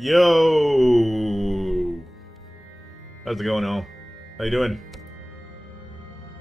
Yo! How's it going, Al? How you doing?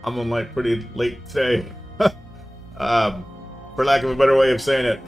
I'm on like pretty late today. um, for lack of a better way of saying it.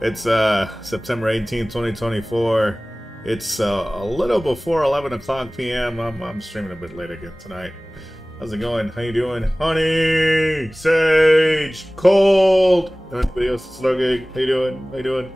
It's uh, September 18th, 2024. It's uh, a little before 11 o'clock p.m. I'm, I'm streaming a bit late again tonight. How's it going? How you doing? Honey, Sage, Cold. Anybody else slugging? How you doing? How you doing?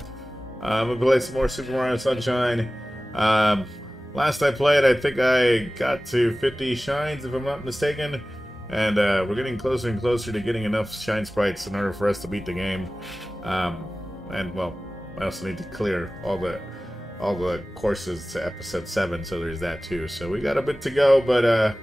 I'm gonna play some more Super Mario Sunshine. Um, last I played, I think I got to 50 shines, if I'm not mistaken. And uh, we're getting closer and closer to getting enough shine sprites in order for us to beat the game. Um, and well, I also need to clear all the all the courses to episode seven, so there's that too. So we got a bit to go, but uh,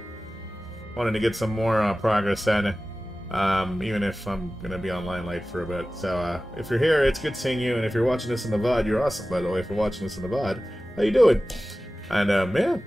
wanted to get some more uh, progress in um, even if I'm gonna be online late for a bit. So uh, if you're here, it's good seeing you, and if you're watching this in the VOD, you're awesome, by the way, if you're watching this in the VOD. How you doing? And um, yeah,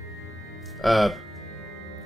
uh,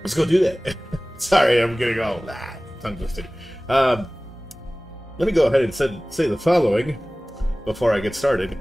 let's go do that. Sorry, I'm getting all ah, tongue twisted. Um, let me go ahead and say, say the following before I get started.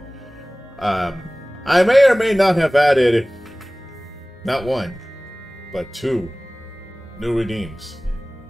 Um, I may or may not have added not one, but two new redeems.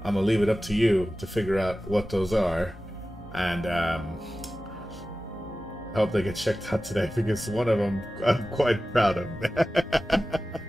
I'm gonna leave it up to you to figure out what those are, and um, I hope they get checked out today because one of them I'm quite proud of.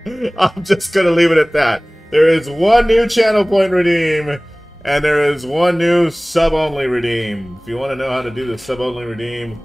I'm just gonna leave it at that. There is one new channel point redeem, and there is one new sub only redeem. If you want to know how to do the sub only redeem,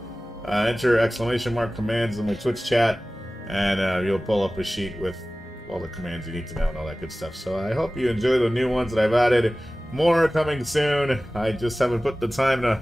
uh, enter exclamation mark commands in my Twitch chat, and uh, you'll pull up a sheet with all the commands you need to know and all that good stuff. So I hope you enjoy the new ones that I've added. More coming soon. I just haven't put the time to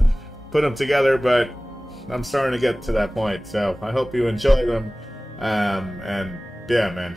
put them together, but I'm starting to get to that point. So I hope you enjoy them. Um, and yeah, man,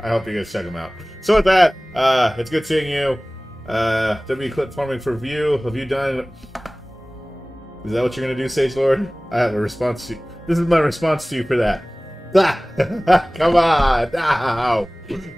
I hope you guys check them out. So with that, uh, it's good seeing you. Uh, W Clip Farming for View. Have you done? Is that what you're gonna do, Sage Lord? I have a response to. You. This is my response to you for that. Come on, no.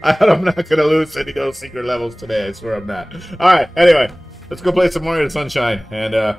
I'm not gonna lose any of those secret levels today. I swear I'm not. All right. Anyway, let's go play some Mario Sunshine, and uh,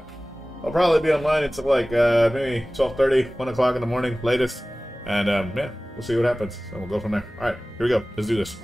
I'll probably be online until like uh, maybe 12:30, 1 o'clock in the morning, latest. And um, yeah, we'll see what happens, and we'll go from there. All right, here we go. Let's do this.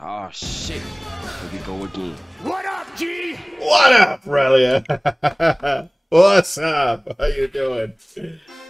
Oh shit! Here we go again. What up, G? What up, Relia? What's up? How you doing?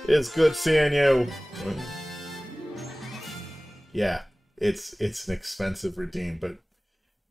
It's good seeing you. Yeah, it's it's an expensive redeem, but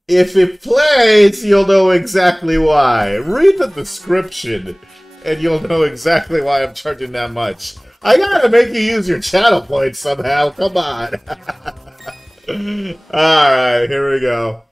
if it plays, you'll know exactly why. Read the description, and you'll know exactly why I'm charging that much. I gotta make you use your channel points somehow. Come on. Alright, here we go.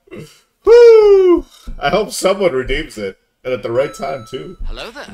Whoo! I hope someone redeems it. And at the right time, too. Hello there.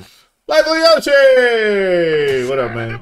Lively Yoshi! What up, man?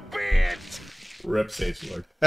Rip Sage Lord.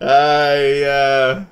I, uh,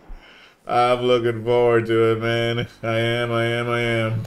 I'm looking forward to it, man. I am, I am, I am.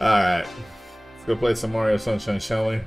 Alright. Let's go play some Mario Sunshine, shall we?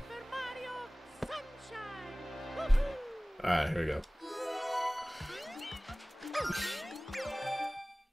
Alright, here we go.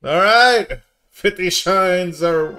Alright! 50 shines are,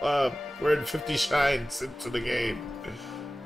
uh, we're in 50 shines into the game.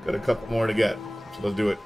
Got a couple more to get. So let's do it.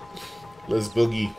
Let's boogie.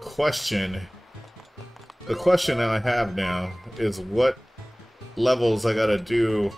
Question. The question I have now is what levels I gotta do.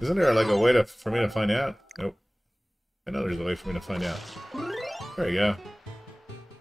Isn't there like a way to for me to find out? Nope. I know there's a way for me to find out. There you go.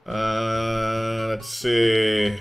Uh, let's see.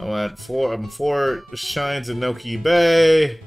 I'm at four. I'm four shines in Noki Bay,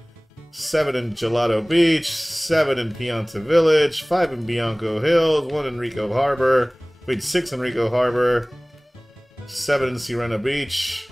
seven in Gelato Beach, seven in Pianta Village, five in Bianco Hills, one in Rico Harbor. Wait, six in Rico Harbor, seven in Sirena Beach.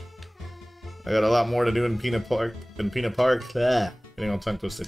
I got a lot more to do in Pinna Park. In Pinna Park, ah, getting all tongue twisted.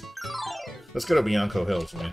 Let's go to Bianco Hills, man.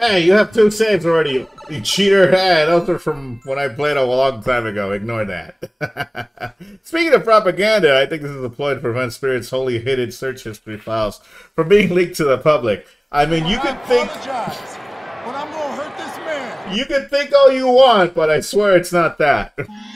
Hey, you have two saves already, you cheater. Hey, those are from when I played a long time ago. Ignore that. Speaking of propaganda, I think this is a ploy to prevent Spirit's wholly hidden search history files from being leaked to the public. I mean, you could think... but I'm gonna hurt this man. You can think all you want, but I swear it's not that.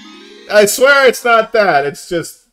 I swear it's not that. It's just...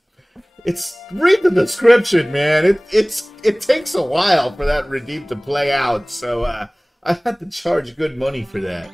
It's read the description, man. It it's it takes a while for that redeem to play out, so uh, I had to charge good money for that.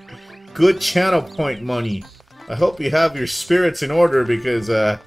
Good channel point money. I hope you have your spirits in order because, uh,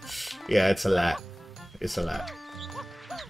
yeah, it's a lot. It's a lot.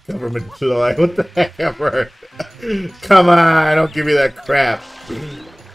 Government ploy. What the heck ever? Come on, don't give me that crap.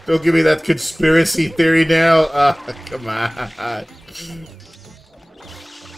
Don't give me that conspiracy theory now. Uh, come on.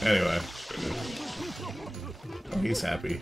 Anyway. Oh, he's happy.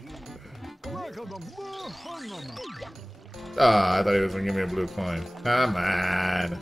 Ah, oh, I thought he was gonna give me a blue coin. Come on.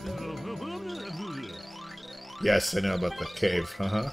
Yes, I know about the cave. Uh-huh.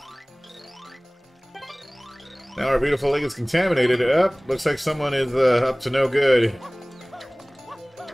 Now our beautiful lake is contaminated. Up, oh, looks like someone is uh, up to no good.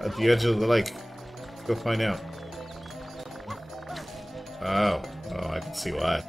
At the edge of the lake. Let's go find out. Oh. Oh, I can see why.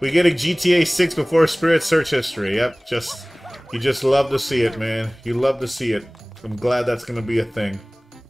We get a GTA 6 before Spirit search history. Yep, just... You just love to see it, man. You love to see it. I'm glad that's gonna be a thing.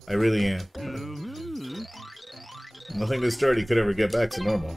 I really am. Nothing this dirty could ever get back to normal.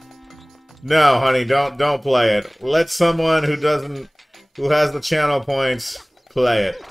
No, honey, don't don't play it. Let someone who doesn't who has the channel points play it.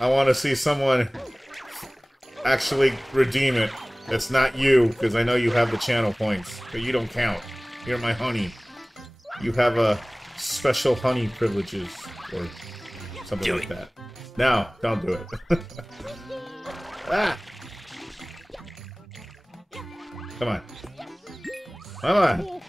I want to see someone actually redeem it. That's not you, because I know you have the channel points, but you don't count. You're my honey. You have a special honey privileges, or something do like it. that. No, don't do it. ah! Come on. Come on!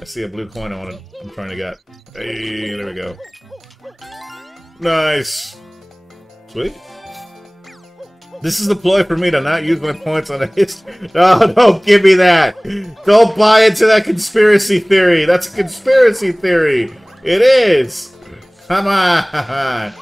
I see a blue coin on it. I'm trying to get. Hey, there we go. Nice! Sweet. This is the ploy for me to not use my points on a history. No, don't give me that! Don't buy into that conspiracy theory! That's a conspiracy theory! It is! Come on!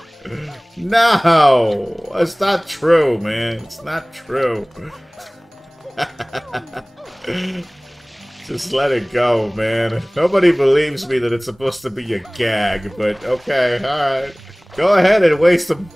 No! It's not true, man. It's not true. Just let it go, man. Nobody believes me that it's supposed to be a gag, but okay, alright. Go ahead and waste them.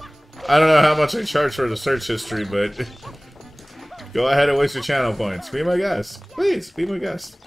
I don't know how much I charge for the search history, but go ahead and waste your channel points. Be my guest. Please, be my guest.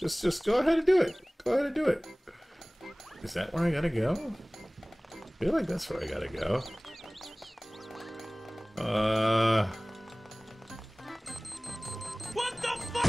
Just just go ahead and do it. Go ahead and do it. Is that where I gotta go? I feel like that's where I gotta go. Uh What the fuck?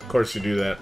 of course you do that.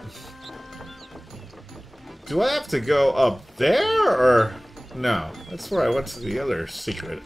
Do I have to go up there, or... No, that's where I went to the other secret.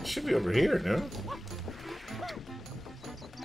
It should be over here, no?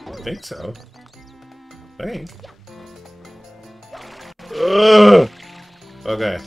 I think so. I think. Ugh! Okay.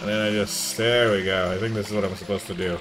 And then I just... There we go. I think this is what I'm supposed to do.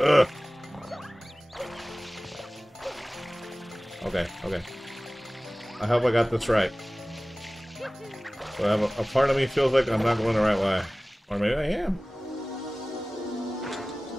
Ugh! Okay, okay. I hope I got this right. So a, a, part of me feels like I'm not going the right way. Or maybe I am.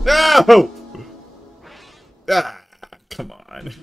No! Ah, come on.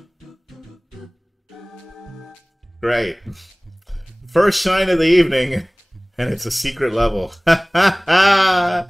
Great. First shine of the evening, and it's a secret level. oh,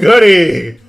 goody!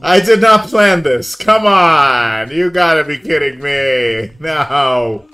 I did not plan this. Come on. You gotta be kidding me. No.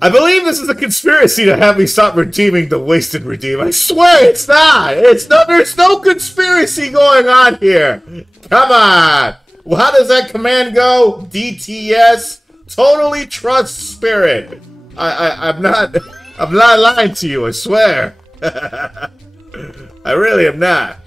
I believe this is a conspiracy to have me stop redeeming the wasted redeem. I swear it's not. It's no. There's no conspiracy going on here. Come on. Well, how does that command go? DTS. Totally trust spirit. I, I I'm not. I'm not lying to you. I swear. I really am not.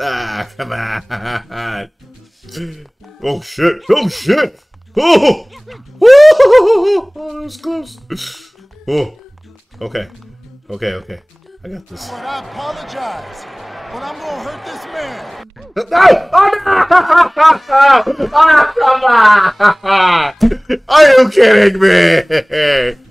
Ah, come on. Oh shit! Oh shit! Oh! Oh! that was close. Oh. Okay. Okay, okay. I got this. But I apologize. But I'm gonna hurt this man. No! Oh no! Oh, come on! Are you kidding me?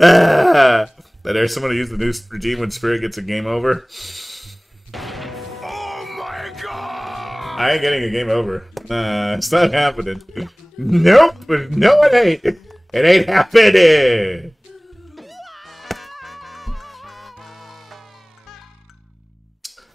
Ah. There's someone who used the new redeem when Spirit gets a game over. Oh my god! I ain't getting a game over. Nah, it's not happening. Nope. No, it ain't. It ain't happening.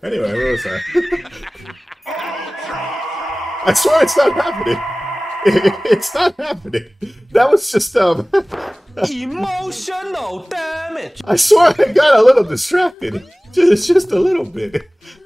Anyway, where was I? I swear it's not happening. it's not happening. That was just um. Emotional damage. I swear I got a little distracted. Just, just a little bit.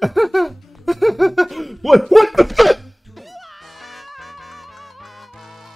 what? What the? fuck?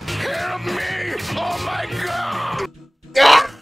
Help me! Oh my god! Ah!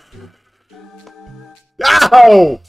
Ow!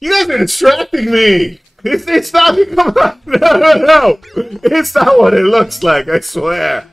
You guys are distracting me. It's, it's not. Come on. No, no, no. It's not what it looks like. I swear.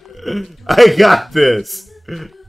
I got this.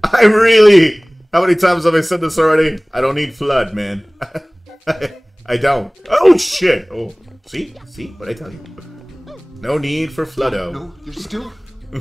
I really. How many times have I said this already? I don't need FLUDD, man. I, I don't. Oh shit. Oh, see, see what I tell you. No need for floodo. No, you're still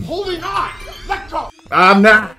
holding on! Let go! I'm not.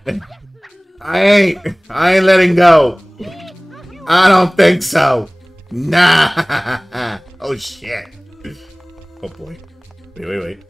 I ain't. I ain't letting go. I don't think so. Nah. Oh shit. Oh boy. Wait, wait, wait.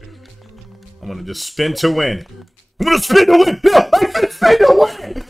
I'm gonna just spin to win. I'm gonna spin to win. No, I can spin to win.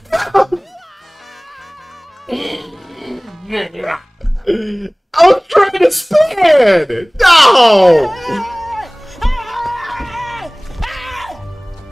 I was trying to spin. No.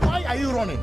Why are you running?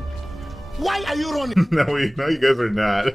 Why are you running? no, we, no, you guys are not.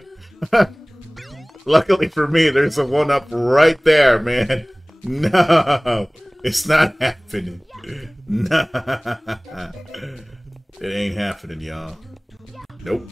Luckily for me, there's a one up right there, man. No, it's not happening. No, it ain't happening, y'all. Nope.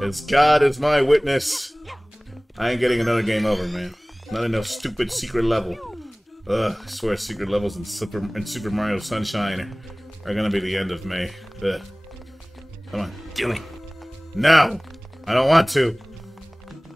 As God is my witness, I ain't getting another game over, man. Not enough stupid secret level. Ugh, I swear secret levels in Super, in Super Mario Sunshine are gonna be the end of me. Ugh. Come on. Doing. No! I don't want to.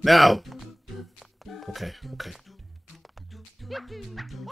No! Okay, okay.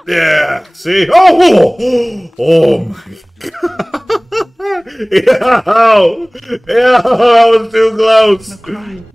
Yeah! See? Oh! Oh my god! Yo! Yo! That was too close!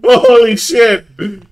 Holy shit!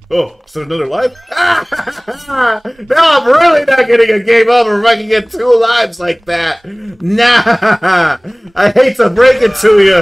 Oh, is there another life? now I'm really not getting a game over if I can get two lives like that! Nah! I hate to break it to you!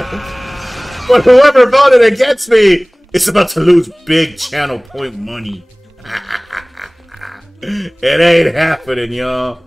But whoever voted against me is about to lose big channel point money. it ain't happening, y'all.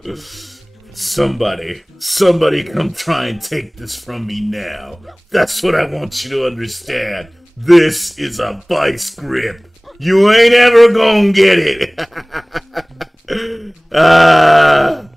Somebody, somebody come try and take this from me now. That's what I want you to understand. This is a vice grip. You ain't ever gonna get it. Ah.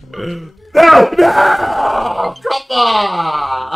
no, no! Come on!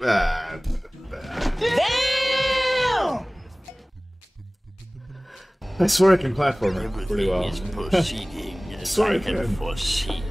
Ah, Damn! I swear I can platform it pretty well. is proceeding as Sorry, I can Ken. foresee.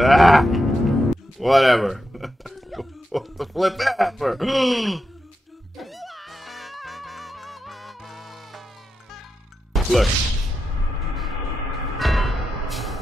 Ah! Whatever. what the flip ever? Look.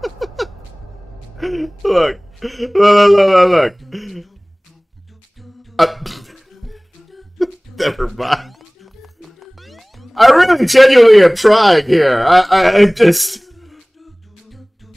look. Look, look, look. Uh, never mind. I really genuinely am trying here. I, I, I'm just...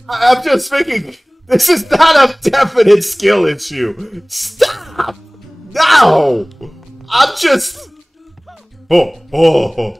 I- I'm just thinking, this is not a definite skill issue. Stop! No! I'm just... Oh, oh, oh.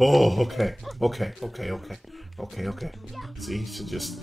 Oh, okay. Okay, okay, okay. Okay, okay. See, so just...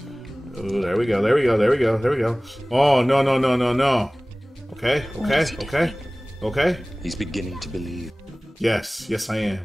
Oh, there we go, there we go, there we go, there we go. Oh, no, no, no, no, no. Okay, okay, okay, okay. He's beginning to believe. Yes, yes I am.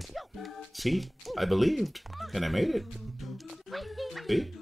See? I believed. And I made it. See?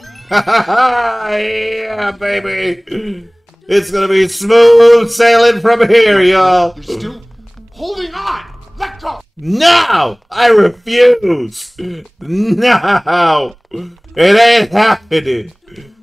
yeah, baby! It's gonna be smooth sailing from here, y'all! You're still holding on! Let go! No! I refuse! No! It ain't happening!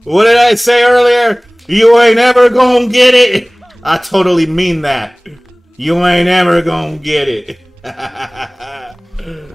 What did I say earlier? You ain't ever gonna get it! I totally mean that. You ain't ever gonna get it.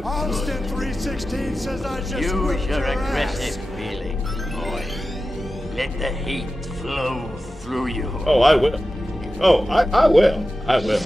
Austin 316 says I just Use whipped your ass. aggressive feelings, boy. Let the heat flow through you. Oh, I will. Oh, I, I will. I will.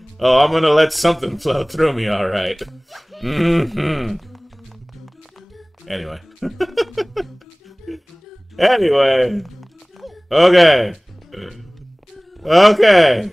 oh, I'm gonna let something flow through me, alright. Mm-hmm. Anyway. anyway. Okay. Okay.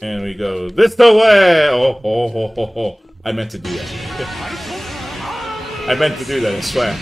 And we go this the way! Oh, oh, oh, oh, oh. I meant to do that. I meant to do that, I swear.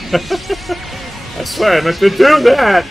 I swear I meant to do that!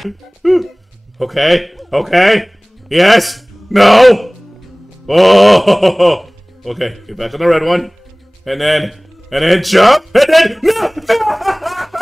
Okay, okay. Yes! No! Oh! Okay, get back on the red one. And then, and then jump, and then, no!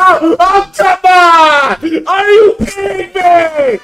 Oh, come on! Are you kidding me?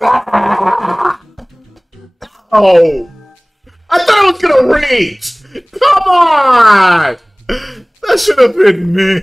Oh! I thought I was gonna reach! Come on! That should have been me!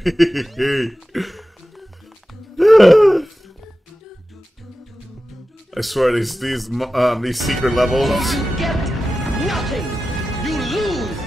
I swear these these um these secret levels You get nothing. You lose.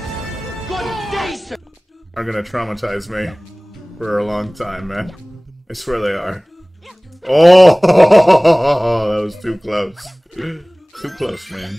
Good day, sir. are gonna traumatize me for a long time, man. I swear they are. Oh, that was too close. Too close, man.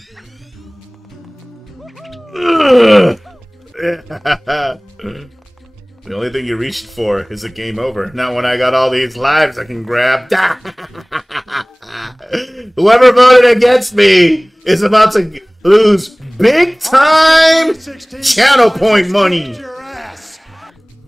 The only thing you reached for is a game over. Now when I got all these lives I can grab. Whoever voted against me is about to lose big time channel point money.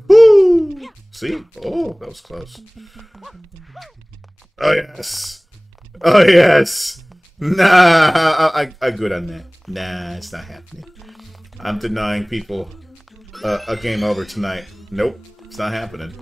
Woo! See? Oh, that was close. Oh yes. Oh yes. Nah, I, I, I'm good on that. Nah, it's not happening. I'm denying people uh, a game over tonight. Nope, it's not happening.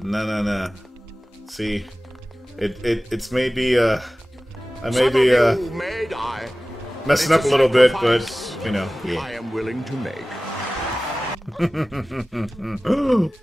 No, no, no. See, it, it it's maybe uh, I may be uh messing up a little bit, but you know, I am willing to make.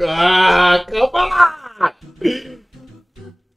Ah, come on! Dude,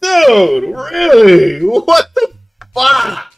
really? What the fuck?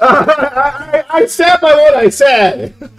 I, I, I stand by what I said.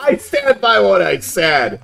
I stand by what I said.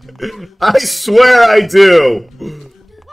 I swear I do.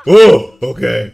Oh, okay.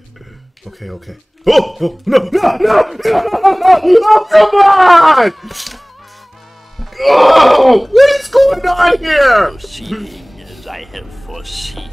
Okay, okay. Oh, oh no, no, no, no, oh, come on! Oh, what is going on here? Proceeding as I have foreseen.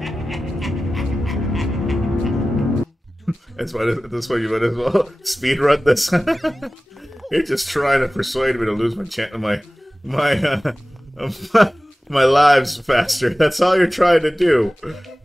That's why. That's why you might as well speed run this. You're just trying to persuade me to lose my my my uh, my lives faster. That's all you're trying to do.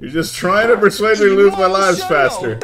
You're just trying to persuade me to lose my lives faster.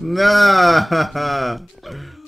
Nah,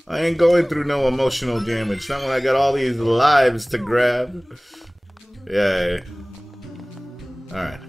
I ain't going through no emotional damage. Not when I got all these lives to grab. Yay. All right.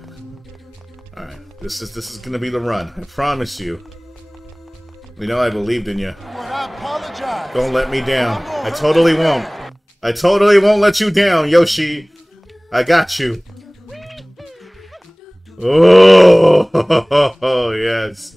All right. This is this is gonna be the run. I promise you. You know I believed in you. But I apologize. Don't let me down. I totally won't. I totally won't let you down, Yoshi. I got you. Oh, yes.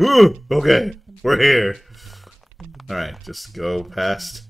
Ooh, okay, we're here. Alright, just go past.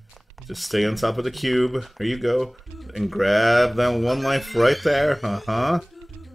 Just stay on top of the cube. There you go. And grab that one life right there. Uh-huh.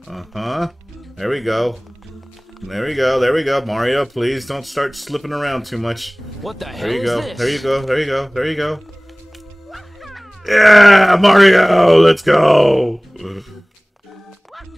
Uh-huh. There we go. There we go, there we go. Mario, please don't start slipping around too much. What the hell There you go, this? there you go, there you go, there you go. Yeah, Mario, let's go.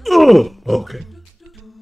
Oh, okay.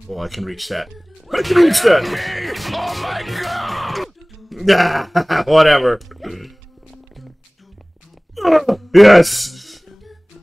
Oh, I can reach that. I can reach that. Oh my god! Ah, whatever. Ah, yes.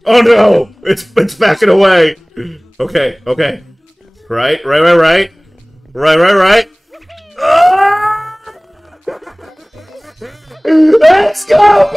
Oh no, it's it's backing away. Okay, okay. Right, right, right, right, right, right, right. Let's go,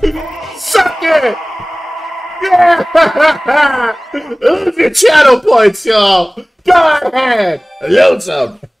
baby! Suck it! Yeah! Lose your channel points, y'all! Go ahead! Lose them!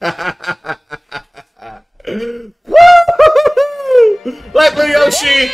Woo! Like Yoshi!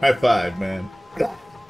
High five, man.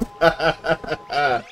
I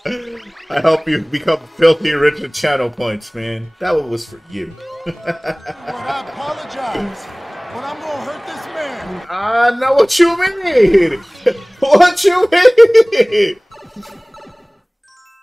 hope you become filthy rich in channel points, man. That one was for you. But I apologize. But I'm gonna hurt this man. I know what you mean. what you mean?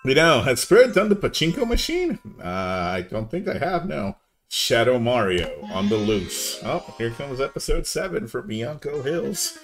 Know, has Spirit done the pachinko machine? Uh, I don't think I have. No. Shadow Mario on the loose. Oh, here comes episode seven for Bianco Hills.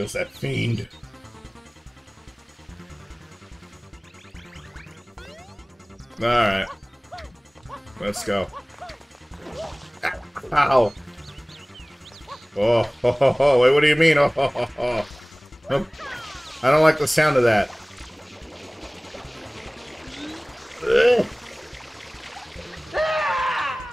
Goes that fiend. Alright. Let's go. Ow! Oh, ho, ho, ho. wait, what do you mean? Oh, ho, ho, ho. Nope. I don't like the sound of that. Ugh.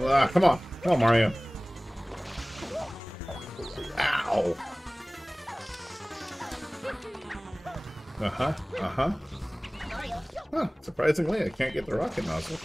Ah, come on. Come on, Mario. Ow. Uh-huh, uh-huh. Huh, surprisingly, I can't get the rocket nozzle.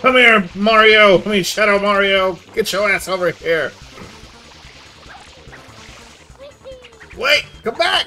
Come here, Mario! I mean, Shadow Mario! Get your ass over here! Wait! Come back!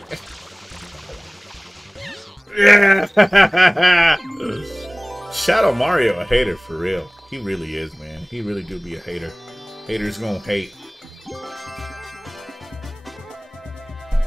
Yeah! Shadow Mario, a hater for real. He really is, man. He really do be a hater. Haters gonna hate.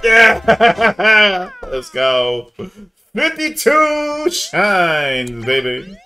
Yeah! Let's go. 52 shines, baby.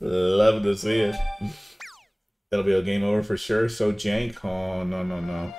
Love to see it. That'll be a game over for sure. So jank. Oh, no, no, no.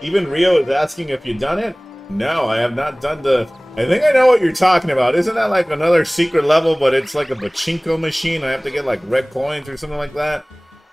Even Rio is asking if you done it. No, I have not done the... I think I know what you're talking about. Isn't that like another secret level, but it's like a pachinko machine? I have to get like red coins or something like that?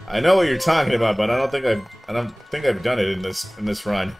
I know what you're talking about, but I don't think I've... I don't think I've done it in this in this run.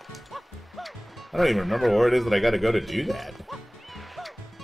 I don't even remember where it is that I gotta go to do that.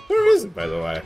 Where is it, by the way?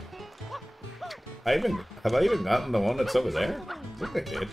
I even... Have I even gotten the one that's over there? I think I did.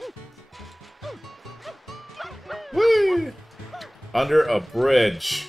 Whee! Under a bridge.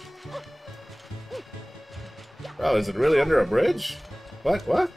Oh, is it really under a bridge? What? What?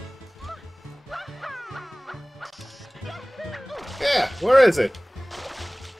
Yeah, where is it?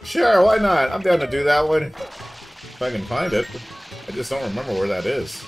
Sure, why not? I'm down to do that one. If I can find it. I just don't remember where that is.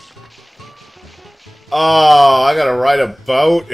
Oh, I gotta ride a boat?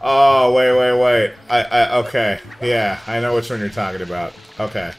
Oh, wait, wait, wait. I, I, okay. Yeah, I know which one you're talking about. Okay.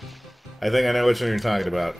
I think I know which one you're talking about.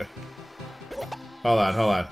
Hold on, hold on.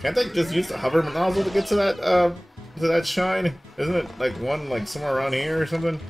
Can't they just use the hover nozzle to get to that, uh, to that shine? Isn't it, like, one, like, somewhere around here or something?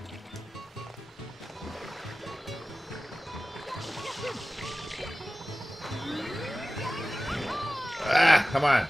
Ah, come on.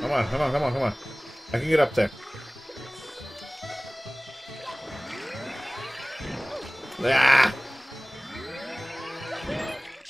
Come on, come on, come on, come on. I can get up there. Ah!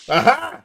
Aha!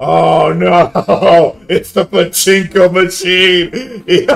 Oh no! It's the pachinko machine! It's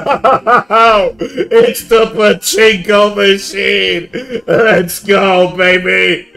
the pachinko machine! Let's go, baby!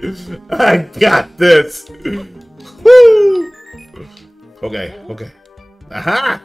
I got this! Woo! Okay, okay. Aha!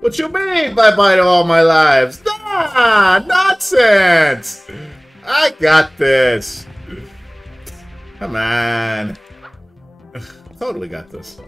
What you mean bye-bye to all my lives? Nah! Nonsense! I got this! Come on. totally got this.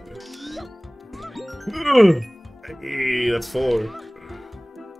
Hey, that's four.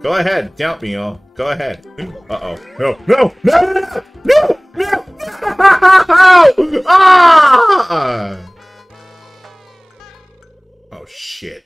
Go ahead, doubt me, y'all. Go ahead. Uh-oh. No, no, no, no, no, no, no! Ah! Oh, shit.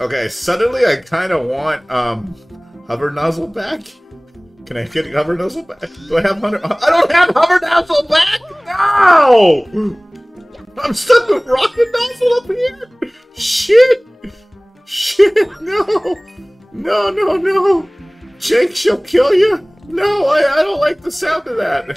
Okay, suddenly I kind of want, um, hover nozzle back. Can I get hover nozzle back? Do I have hover? I don't have hover nozzle back. No! I'm stuck with rocket nozzle up here. Shit! Shit! No! No! No! No! Jake, she'll kill you. No, I I don't like the sound of that.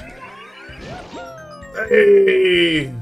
Hey!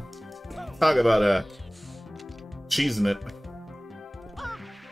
Talk about uh cheesing it.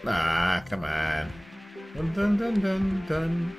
Nah, come on. Dun dun dun dun dun.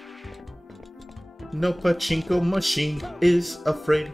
No pachinko machine is afraid.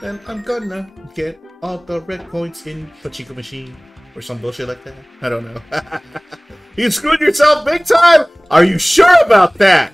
Then I'm gonna get all the red coins in pachinko machine. Or some bullshit like that. I don't know. you screwed yourself big time? Are you sure about that?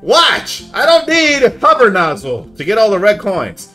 Watch! I don't need a hover nozzle to get all the red coins.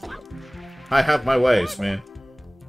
I have my ways, man.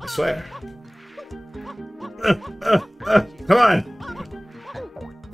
I swear. Uh, uh, uh, come on!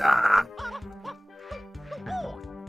Ah.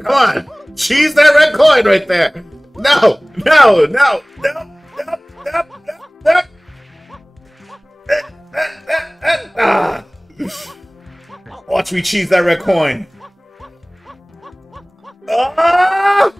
Come on! Cheese that red coin right there! No! No! No! No! No! No! No! no. Ah. Watch me cheese that red coin. Ah!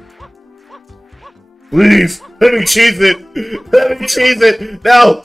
Please, let me cheese it. Let me cheese it. No.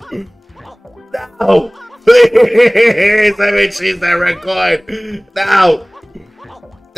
No. Please, let me cheese that red coin. No.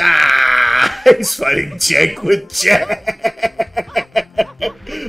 Ah, he's fighting Jake with Jake.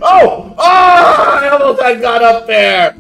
Oh! Oh! I almost had got up there.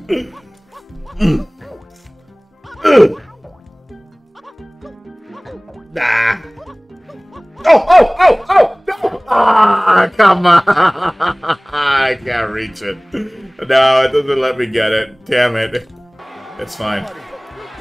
Mm. Nah. Oh, oh, oh, oh, no! Ah, come on! I can't reach it. No, it doesn't let me get it. Damn it. It's fine.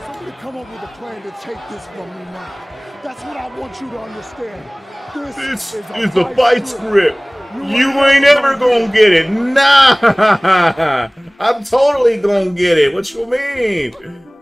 Somebody come up with a plan to take this from me now. That's what I want you to understand. This, This is is the fight script. You ain't ever gonna get it. Nah! I'm totally gonna get it. What you mean?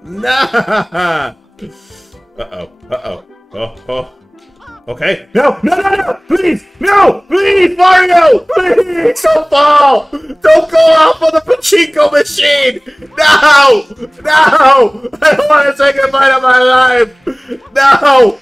Nah! Uh-oh. Uh-oh. Oh, oh. Okay. No, no, no, no! Please! No! Please, Mario! Please, don't fall! Don't go off of the pachinko machine! No! No! I don't want to say goodbye to my life! No!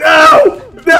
No! No!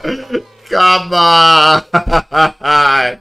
Come on!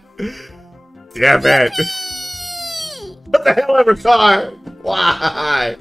Damn it! What the hell ever car? Why?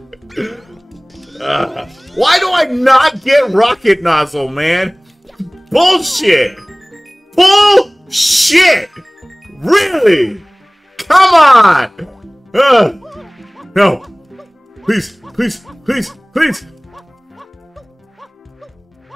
Why do I not get rocket nozzle, man? Bullshit! Bullshit! Really? Come on! Uh, no! Please, please, please, please!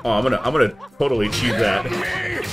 Oh, I'm gonna, I'm gonna totally cheese that.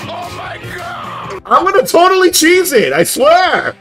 Oh! I'm gonna totally cheese it, I swear!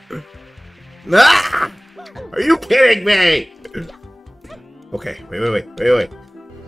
Ah! Are you kidding me? Okay, wait, wait, wait, wait, wait.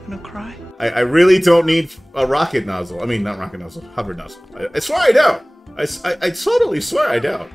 Gonna cry? I, I really don't need a rocket nozzle. I mean, not rocket nozzle, hover nozzle. I, I swear I don't. I, I totally swear I don't.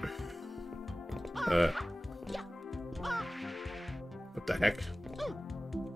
Uh. What the heck?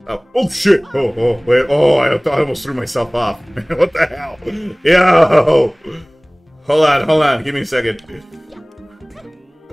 Oh, oh shit! Oh, oh, wait, oh, I I almost threw myself off. what the hell? Yo! Hold on, hold on, give me a second.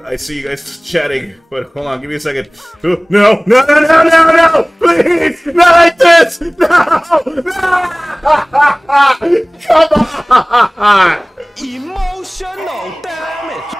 I see you guys chatting, but hold on, give me a second. No, no, no, no, no, no! Please! Not like this! No! No! Come on! Emotional damage!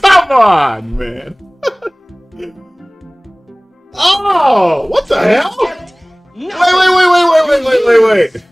Come on, man! oh! What the hell? Wait, wait, wait, wait, wait, wait, wait, wait, wait!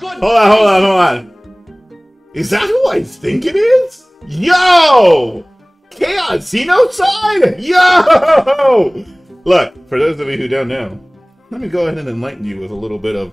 Hold on, hold on, hold on. Is that who I think it is? Yo! Chaos Xenocide? Yo! Look, for those of you who don't know, let me go ahead and enlighten you with a little bit of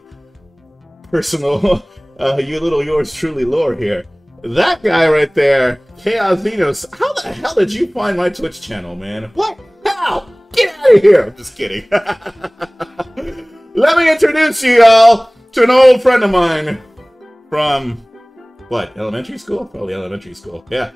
personal, uh, you little yours truly lore here. That guy right there, Chaos Xenos, how the hell did you find my Twitch channel, man? What? How? Get out of here! I'm just kidding. Let me introduce you all to an old friend of mine from what elementary school? Probably elementary school. Yeah,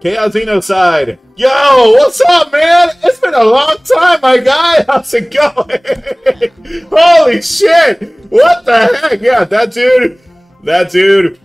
Chaos side. Yo, what's up, man? It's been a long time, my guy. How's it going? Holy shit! What the heck? Yeah, that dude. That dude.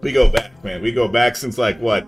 We go back, man. We go back since like what?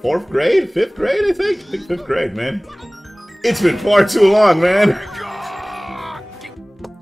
Fourth grade? Fifth grade? I think. I think fifth grade, man. It's been far too long, man.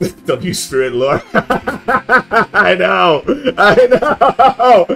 You spirit lord. I know. I know.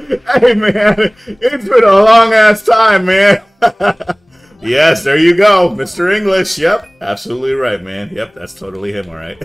Hey man, it's been a long ass time, man. yes, there you go. Mr. English. Yep. Absolutely right, man. Yep, that's totally him, alright.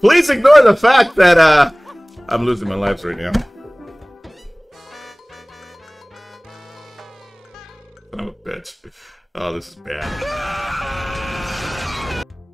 Please ignore the fact that uh I'm losing my lives right now. Of a bitch. Oh, this is bad.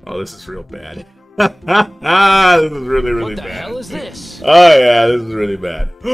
Oh, this is real bad. this is really, really What the bad. hell is this? Oh yeah, this is really bad.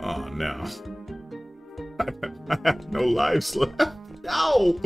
oh no. I have no lives left. No!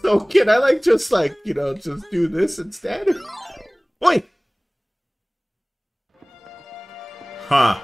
So can I like just like, you know, just do this instead? Wait! Huh.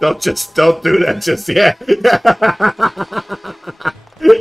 Don't just don't do that just yet.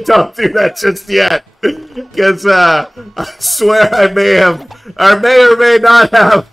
don't do that just yet. Cause uh I swear I may have I may or may not have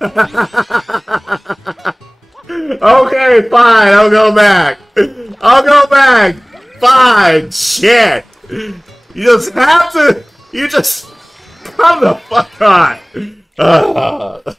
Okay, fine. I'll go back. I'll go back. Fine. Shit. You just have to. You just come the fuck on. Uh,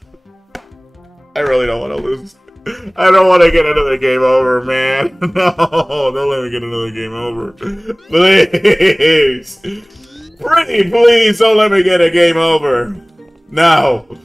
I really don't want to lose. I don't want to get another game over, man. No, don't let me get another game over. Please. Pretty please don't let me get a game over. No.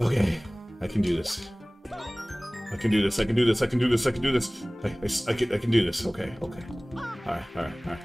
Okay, I can do this. I can do this. I can do this. I can do this. I can do this. I, I, I, can, I can do this. Okay, okay. Alright, alright, alright.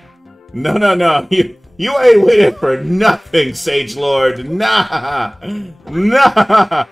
No, no, no. You, you ain't waiting for nothing, Sage Lord. Nah. Nah.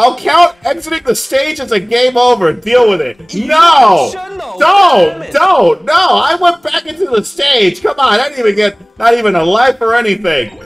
I'll count exiting the stage as a game over. Deal with it. No! Don't! Don't! No! I went back into the stage. Come on, I didn't even get not even a life or anything.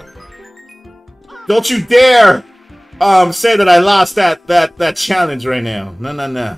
Don't you dare um say that I lost that that that challenge right now. No, no, no.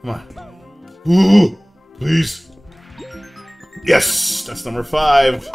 Come on. Ooh, please. Yes, that's number five.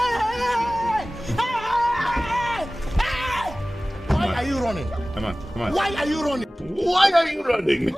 Why are you running? Come on, come on. Why are you running? Why are you running?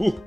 ooh,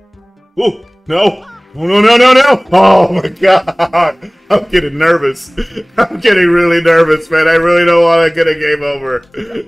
ooh, no. Oh, no, no, no, no! Oh my god! I'm getting nervous. I'm getting really nervous, man. I really don't want to get a game over.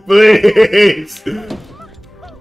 Please!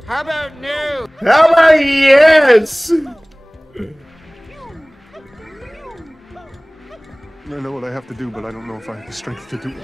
How about no? How about yes? I know what I have to do, but I don't know if I have the strength to do it.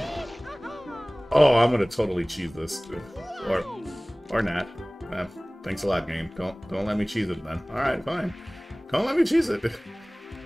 Oh, I'm gonna totally cheese this, or, or not. Uh, thanks a lot, game. Don't don't let me cheese it, then. All right, fine. Don't let me cheese it.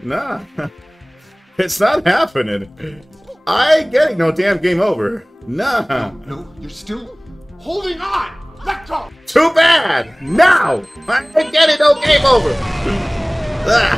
Nah, it's not happening. I ain't getting no damn game over. Nah. No, you're still holding on. Let go. Too bad. Now I ain't getting no game over. Ah.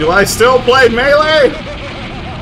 Do I still play melee?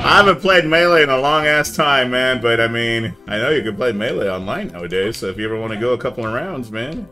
I haven't played Melee in a long ass time, man, but I mean, I know you can play Melee online nowadays, so if you ever want to go a couple of rounds, man,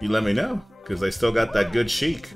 you let me know, because they still got that good chic,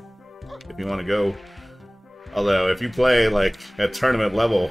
if you want to go. Although, if you play, like, at tournament level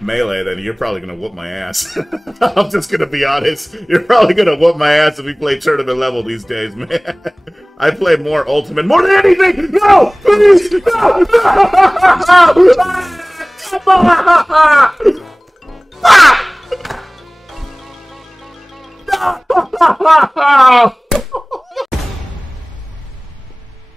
Melee, then you're probably going to whoop my ass. I'm just going to be honest. You're probably going to whoop my ass if we play tournament level these days, man. I play more Ultimate, more than anything! No! Please! No! no!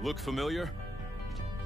Look familiar?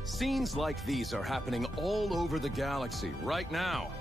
Scenes like these are happening all over the galaxy right now.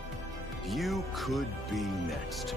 You could be next.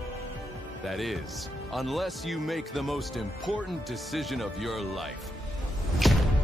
That is, unless you make the most important decision of your life.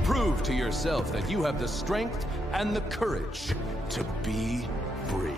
Prove to yourself that you have the strength and the courage to be free.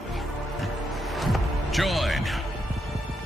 Join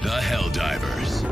the Helldivers.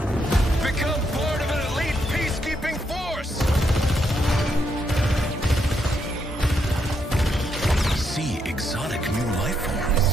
Become part of an elite peacekeeping force. See exotic new life forms.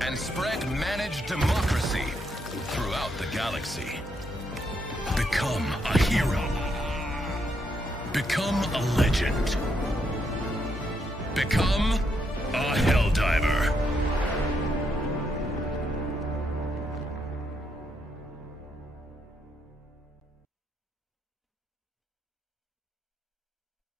And spread managed democracy throughout the galaxy. Become a hero. Become a legend. Become a Helldiver.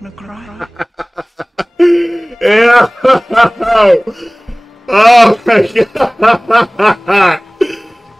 Gonna cry? Yeah. Oh my god.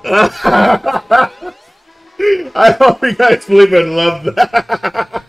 I hope you guys believe and love that.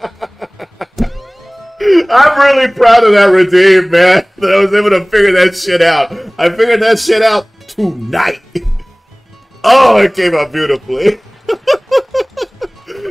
I'm really proud of that redeem, man. That I was able to figure that shit out. I figured that shit out tonight. Oh, it came out beautifully.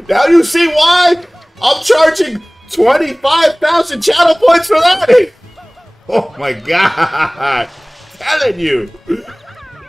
now you see why I'm charging 25,000 channel points for that. Oh my god! Telling you!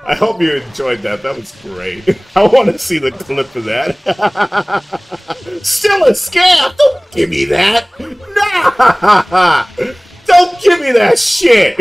I hope you enjoyed that. That was great. I want to see the clip of that. Still a scam! Don't give me that! Nah! Don't give me that shit!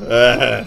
Uh,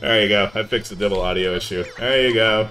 there you go. I fixed the double audio issue. There you go.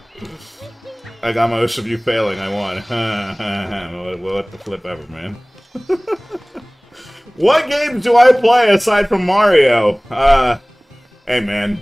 I got most of you failing. I won. what the flip ever, man. What games do I play aside from Mario? Uh, hey, man.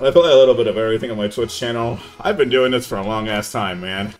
I play a little bit of everything on my Twitch channel. I've been doing this for a long ass time, man.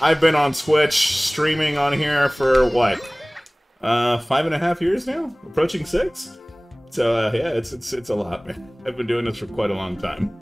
I've been on Twitch streaming on here for what? Uh, five and a half years now? Approaching six? So, uh, yeah, it's, it's, it's a lot, man. I've been doing this for quite a long time.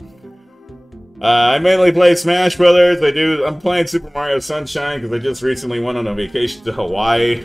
Uh, I mainly play Smash Brothers. I do. I'm playing Super Mario Sunshine because I just recently went on a vacation to Hawaii,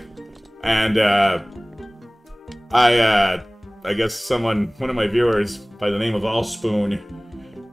and uh, I uh, I guess someone, one of my viewers by the name of Allspoon,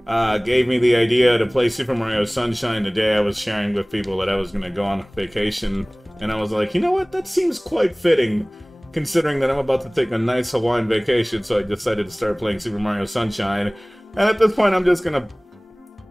uh, gave me the idea to play Super Mario Sunshine the day I was sharing with people that I was going to go on vacation. And I was like, you know what, that seems quite fitting, considering that I'm about to take a nice Hawaiian vacation, so I decided to start playing Super Mario Sunshine. And at this point, I'm just going to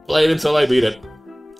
play it until I beat it.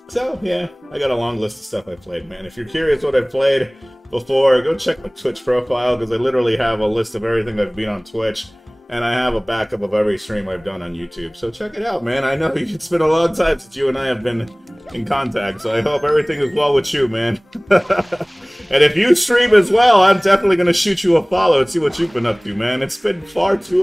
So, yeah, I got a long list of stuff I played, man. If you're curious what I've played before, go check my Twitch profile, because I literally have a list of everything I've been on Twitch, and I have a backup of every stream I've done on YouTube. So check it out, man. I know it's been a long time since you and I have been in contact, so I hope everything is well with you, man. and if you stream as well, I'm definitely going to shoot you a follow and see what you've been up to, man. It's been far too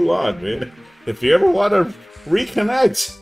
long, man. If you ever want to reconnect,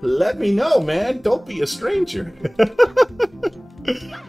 let me know, man. Don't be a stranger.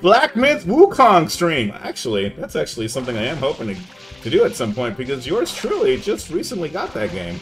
Black Myth Wukong stream. Actually, that's actually something I am hoping to, to do at some point because yours truly just recently got that game.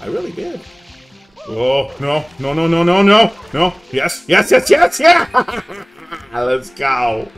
I really did. Oh, no, no, no, no, no, no, no. Yes, yes, yes, yes, yeah! Let's go.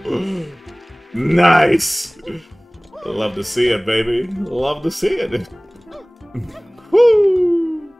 Nice. Love to see it, baby. Love to see it. Woo!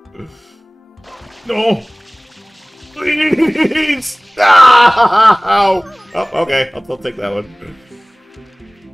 No! Please! No! Oh, okay. I'll, I'll take that one.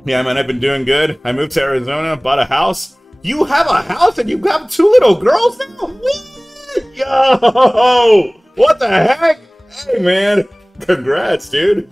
Yeah, man, I've been doing good. I moved to Arizona, bought a house. You have a house and you have two little girls now? What? Yo! What the heck? Hey, man. Congrats, dude.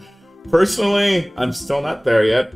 Personally, I'm still not there yet.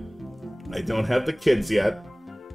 I don't have the kids yet.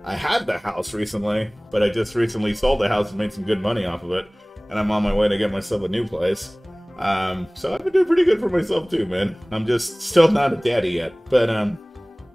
I had the house recently, but I just recently sold the house and made some good money off of it. And I'm on my way to get myself a new place. Um, so I've been doing pretty good for myself too, man. I'm just still not a daddy yet, but um,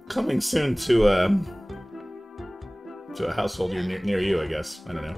coming soon to um, to a household near, near you, I guess. I don't know.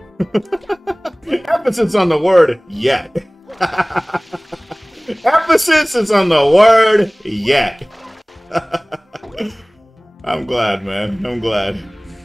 Emphasis on the word yet. Emphasis is on the word yet. I'm glad, man. I'm glad.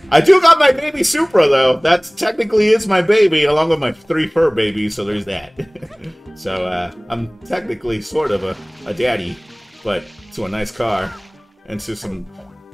I do got my baby Supra, though. That technically is my baby, along with my three fur babies, so there's that. so, uh, I'm technically sort of a, a daddy, but to a nice car, and to some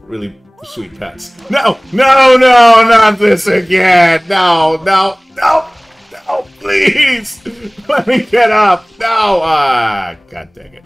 really sweet pets. No! No, no, not this again! No, no, no! No, please! Let me get up! No! Ah, god dang it.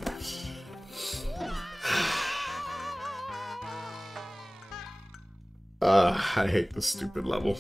Uh, I hate this stupid level.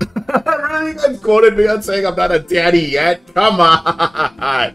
really? Guys quoted me on saying I'm not a daddy yet? Come on!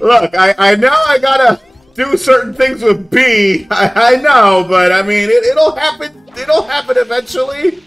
Look, I, I know I gotta do certain things with B. I, I know, but I mean, it, it'll happen. It'll happen eventually.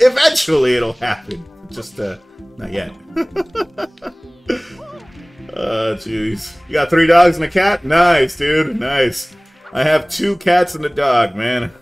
Eventually, it'll happen. Just, uh, not yet. Oh, jeez. You got three dogs and a cat? Nice, dude. Nice. I have two cats and a dog, man.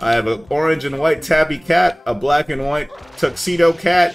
I have an orange and white tabby cat, a black and white tuxedo cat,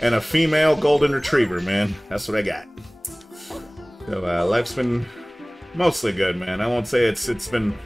and a female golden retriever, man. That's what I got. So, uh, life's been mostly good, man. I won't say it's it's been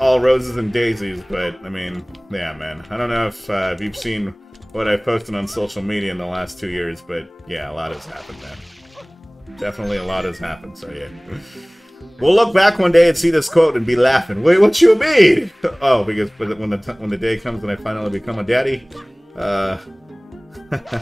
all roses and daisies, but, I mean, yeah, man. I don't know if, uh, if you've seen what I've posted on social media in the last two years, but, yeah, a lot has happened, man. Definitely a lot has happened, so yeah. We'll look back one day and see this quote and be laughing. Wait, what you mean? Oh, because when the when the day comes when I finally become a daddy, uh,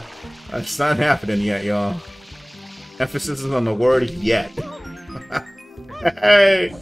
it's not happening yet, y'all. Emphasis is on the word yet. hey,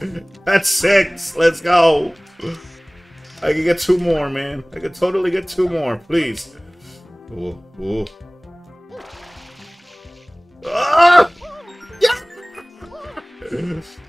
that's six. Let's go. I can get two more, man. I can totally get two more, please. Ooh, ooh. Ah! Yeah!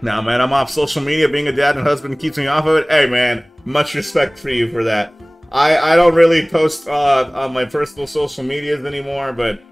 Now, man, I'm off social media. Being a dad and husband keeps me off of it. Hey, man, much respect for you for that. I, I don't really post uh, on my personal social medias anymore, but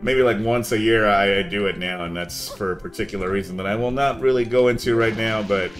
maybe like once a year I, I do it now, and that's for a particular reason that I will not really go into right now. But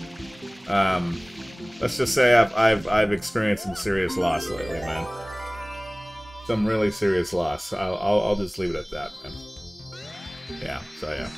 um, let's just say I've I've I've experienced some serious loss lately, man. Some really serious loss. I'll I'll, I'll just leave it at that, man. Yeah. So yeah.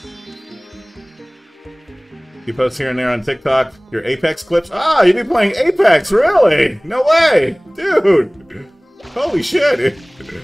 You post here and there on TikTok your Apex clips. Ah, you be playing Apex, really? No way, dude. Holy shit.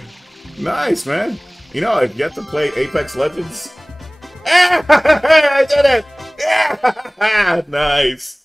nice, man. You know, I've yet to play Apex Legends. I did it! Yeah! nice.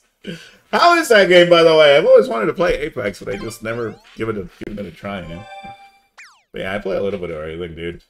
How is that game, by the way? I've always wanted to play Apex, but I just never give it a give it a try? But yeah, I play a little bit of everything, dude.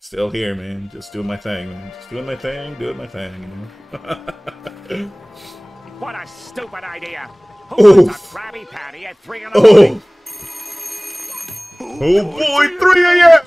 Still here, man. Just doing my thing, man. Just doing my thing, doing my thing, you know? what a stupid idea! Who wants a Krabby Patty at 3 in the oh. morning? Oh boy, 3 a.m.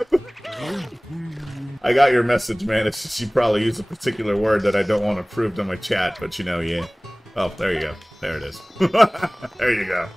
I got your message, man. It's just you probably used a particular word that I don't want approved on my chat, but you know, yeah. Oh, there you go. There it is. there you go.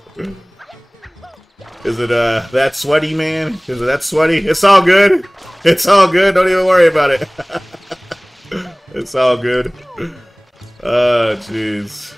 Is it uh that sweaty, man? Is it that sweaty? It's all good. It's all good. Don't even worry about it. it's all good. Oh, jeez.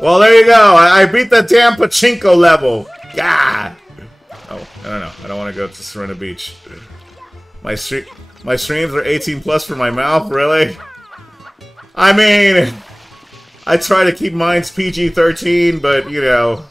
Well, there you go. I, I beat the damn pachinko level. God. Oh, I don't know. I don't want to go to Sirena Beach. My stream, my streams are 18 plus for my mouth. Really? I mean, I try to keep mine's PG-13, but you know,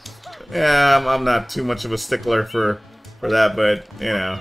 yeah, I'm, I'm not too much of a stickler for for that. But you know,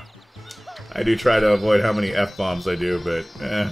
I do try to avoid how many f bombs I do. But eh,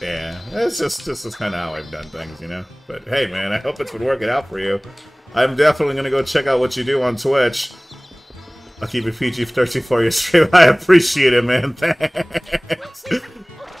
yeah, it's just this is kind of how I've done things, you know. But hey, man, I hope it's been working out for you. I'm definitely gonna go check out what you do on Twitch. I'll keep it PG-13 for your stream. I appreciate it, man. Thanks.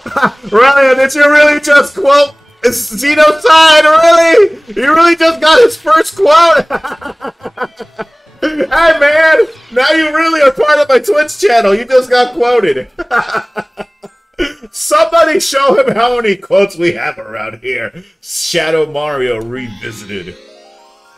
Ryan, did you really just quote Zeno side? Really? He really just got his first quote? hey, man. Now you really are part of my Twitch channel. You just got quoted. Somebody show him how many quotes we have around here. Shadow Mario Revisited.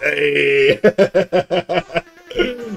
Hey.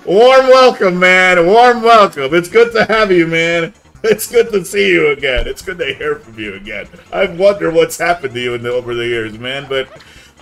Warm welcome, man. Warm welcome. It's good to have you, man. It's good to see you again. It's good to hear from you again. I wonder what's happened to you the, over the years, man. But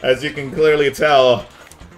as you can clearly tell,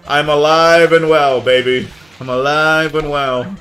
I'm alive and well, baby. I'm alive and well,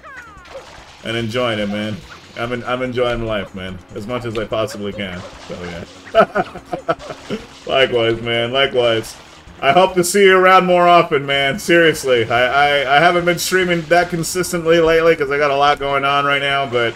and enjoying it, man. I'm in, I'm enjoying life, man, as much as I possibly can. So yeah. likewise, man. Likewise. I hope to see you around more often, man. Seriously, I, I, I haven't been streaming that consistently lately because I got a lot going on right now, but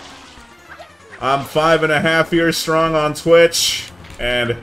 I'm five and a half years strong on Twitch, and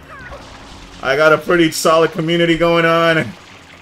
I got a pretty solid community going on.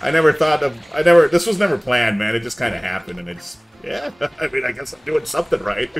I never thought of, I never, this was never planned, man. It just kind of happened, and it's, yeah, I mean, I guess I'm doing something right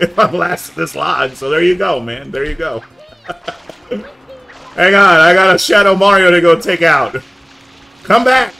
if I'm lasting this long, so there you go, man. There you go. Hang on, I got a Shadow Mario to go take out. Come back!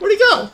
Where'd he go?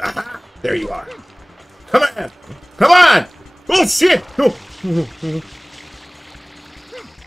Aha! There you are. Come on! Come on! Oh, shit!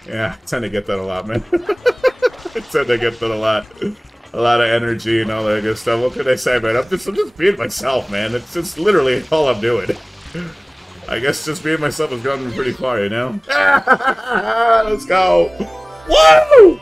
Yeah, I tend to get that a lot, man. I tend to get that a lot. A lot of energy and all that good stuff. What can I say, man? I'm just, I'm just being myself, man. It's just literally all I'm doing. I guess just being myself has gotten me pretty far, you know? Let's go! Woo!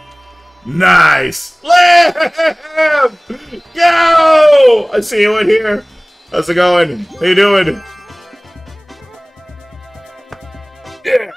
Nice! Live! Go! I see you in here. How's it going? How you doing? Yeah!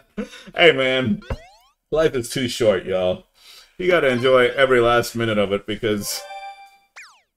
hey, man. Life is too short, y'all. You gotta enjoy every last minute of it because...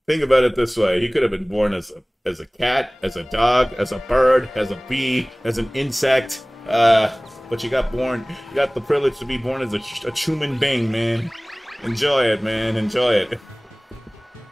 Think about it this way. You could have been born as a, as a cat, as a dog, as a bird, as a bee, as an insect. Uh, but you got born, you got the privilege to be born as a, a human being, man. Enjoy it, man. Enjoy it.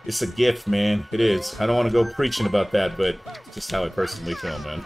It's a gift, man. It is. I don't want to go preaching about that, but just how I personally feel, man.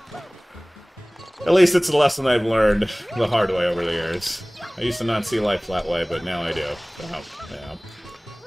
At least it's a lesson I've learned the hard way over the years. I used to not see life that way, but now I do. So, yeah.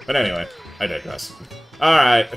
But anyway, I digress. Alright.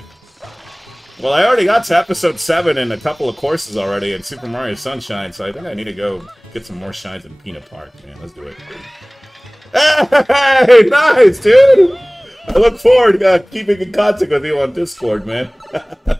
Well, I already got to episode 7 in a couple of courses already in Super Mario Sunshine, so I think I need to go get some more shines in Pinna Park, man. Let's do it. Hey, nice, dude! I look forward to uh, keeping in contact with you on Discord, man.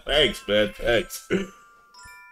Thanks, man. Thanks.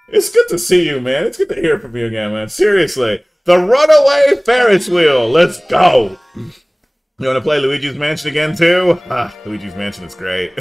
It's good to see you, man. It's good to hear from you again, man. Seriously. The Runaway Ferris Wheel. Let's go. You want to play Luigi's Mansion again, too? Ah, Luigi's Mansion is great.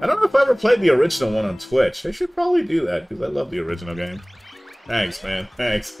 I don't know if I ever played the original one on Twitch. I should probably do that, because I love the original game. Thanks, man. Thanks.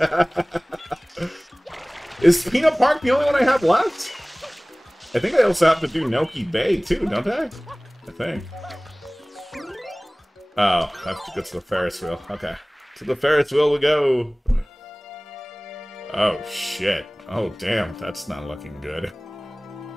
is Pinna Park the only one I have left? I think I also have to do Noki Bay, too, don't I? I think. Oh, I have to go to the Ferris wheel. Okay. To the Ferris wheel we go. Oh, shit. Oh, damn. That's not looking good.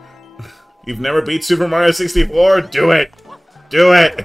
You've never beat Super Mario 64? Do it! Do it!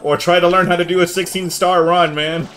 Or try to learn how to do a 16-star run, man.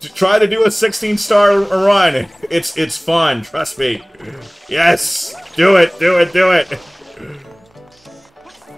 To try to do a 16-star run. It's it's fun, trust me. Yes! Do it, do it, do it!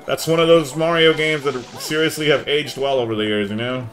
That's one of those Mario games that seriously have aged well over the years, you know?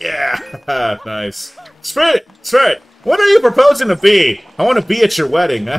Yeah! nice. Spirit! Spirit! What are you proposing to be? I want to be at your wedding. oh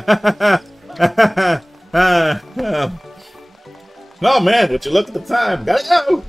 man, would you look at the time? Gotta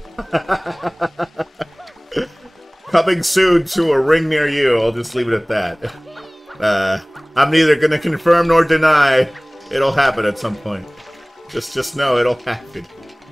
go! Coming soon to a ring near you. I'll just leave it at that. Uh, I'm neither gonna confirm nor deny. It'll happen at some point. Just, just know it'll happen.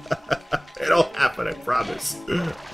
it'll happen, I promise.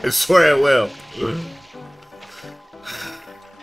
I swear it will.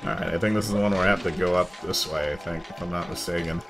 Alright, I think this is the one where I have to go up this way, I think, if I'm not mistaken.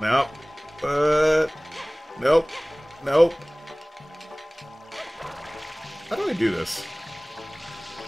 Nope. Uh, nope. Nope. How do I do this?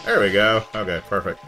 There we go. Okay, perfect.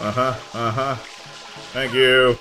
Uh-huh, uh-huh. Thank you.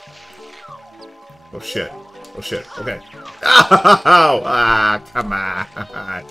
Oh, shit. Oh shit, okay. Oh, ah, come on.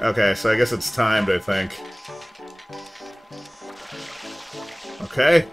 Okay, so I guess it's timed, I think. Okay.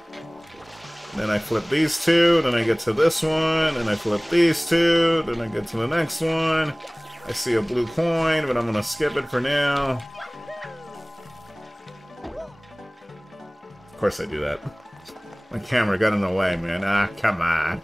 Then I flip these two, then I get to this one, and I flip these two, then I get to the next one. I see a blue coin, but I'm gonna skip it for now. Of course I do that. My camera got in the way, man. Ah, come on.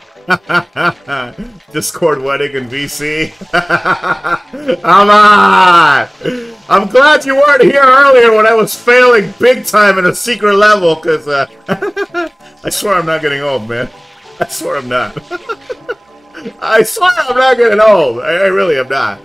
Discord wedding in VC. come on! I'm glad you weren't here earlier when I was failing big time in a secret level, because uh, I swear I'm not getting old, man. I swear I'm not. I swear I'm not getting old. I, I really am not.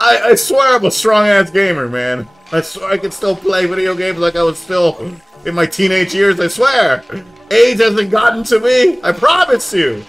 I, I swear I'm a strong-ass gamer, man. I swear I can still play video games like I was still in my teenage years, I swear. AIDS hasn't gotten to me, I promise you.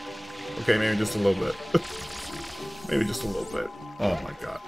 Okay, maybe just a little bit. maybe just a little bit. Oh my god.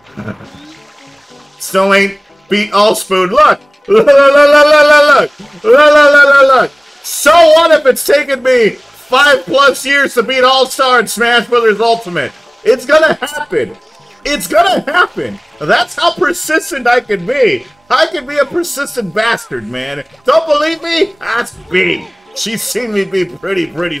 Still ain't beat all spoon. Look! Look! Look! Look! Look! Look! Look! So what if it's taken me five plus years to beat All Star in Smash Brothers Ultimate? It's gonna happen. It's gonna happen. That's how persistent I can be. I can be a persistent bastard, man. Don't believe me? Ask me. She's seen me be pretty, pretty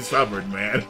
stubborn, man.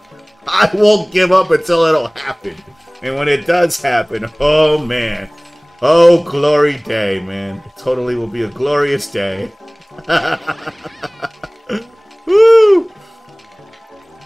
I won't give up until it'll happen. And when it does happen, oh man. Oh, glory day, man. It totally will be a glorious day. Woo!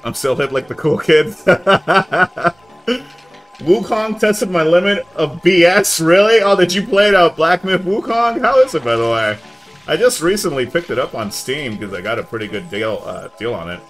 I'm still hip like the cool kids. Wukong tested my limit of BS? Really? Oh, did you play it out Black Myth Wukong? How is it, by the way? I just recently picked it up on Steam because I got a pretty good deal uh, deal on it.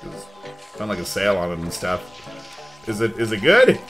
Found like a sale on it and stuff. Is it is it good?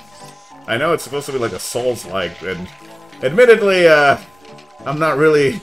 I know it's supposed to be like a Souls-like, and admittedly, uh, I'm not really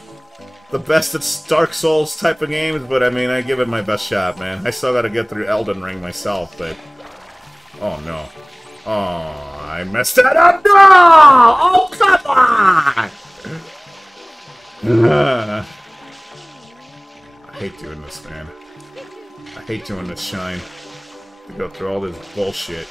the best at Dark Souls type of games, but I mean, I give it my best shot, man. I still gotta get through Elden Ring myself, but... Oh, no. Oh, I messed that up! No! Oh, come on! I hate doing this, man. I hate doing this, Shine. To go through all this bullshit.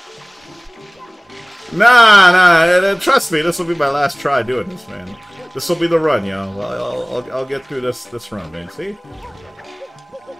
Nah, nah, eh, eh, trust me, this will be my last try doing this, man. This will be the run, yo. I'll, I'll, I'll get through this this run, man. See?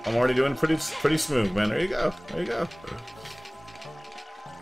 I'm already doing pretty pretty smooth, man. There you go. There you go.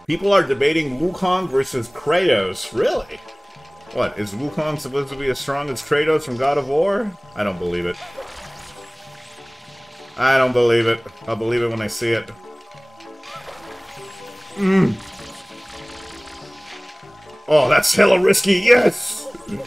People are debating Wukong versus Kratos. Really? What, is Wukong supposed to be as strong as Kratos from God of War? I don't believe it. I don't believe it. I'll believe it when I see it. Mm. Oh, that's hella risky. Yes!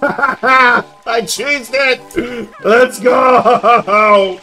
I changed it! Let's go!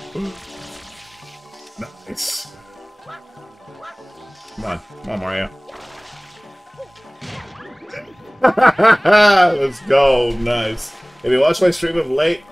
Nice. Come on. Come on, Mario. Let's go. Nice. If you watch my stream of late,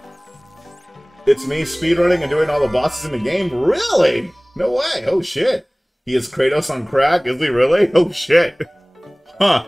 it's me speedrunning and doing all the bosses in the game? Really? No way. Oh, shit. He is Kratos on crack? Is he really? Oh, shit. Huh.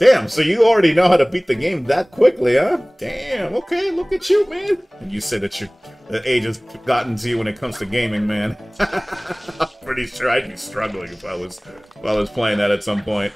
Damn, so you already know how to beat the game that quickly, huh? Damn, okay, look at you, man. And you said that your that age has gotten to you when it comes to gaming, man. I'm pretty sure I'd be struggling if I was if I was playing that at some point.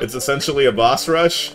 It's essentially a boss rush.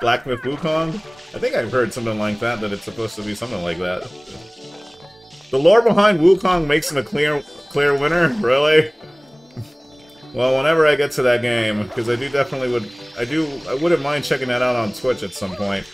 Black Myth Wukong. I think I've heard something like that, that it's supposed to be something like that. The lore behind Wukong makes him a clear clear winner? Really? Well, whenever I get to that game, because I do definitely would, I do, I wouldn't mind checking that out on Twitch at some point.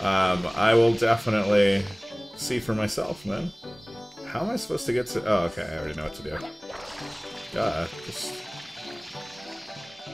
Um, I will definitely see for myself, man. How am I supposed to get to, oh, okay, I already know what to do. God, just...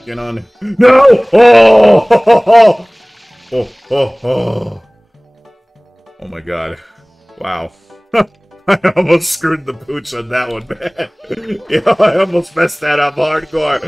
Get on. No! Oh! Oh, oh, oh, oh. Oh my god. Wow. I almost screwed the pooch on that one, man. Yo, I almost messed that up hardcore.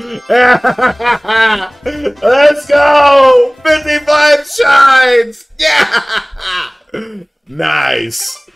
Let's go! 55 shines! Yeah! Nice.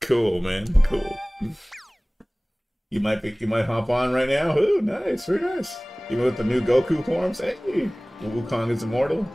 Cool, man. Cool. You might be, you might hop on right now. Ooh, nice, very nice. Even with the new Goku forms, hey, Wukong is immortal.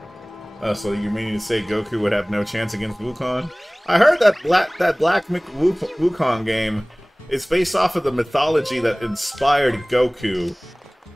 Uh, so you're meaning to say Goku would have no chance against Wukong? I heard that Black that Black Wukong game is based off of the mythology that inspired Goku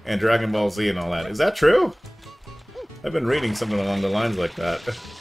and Dragon Ball Z and all that. Is that true? I've been reading something along the lines like that.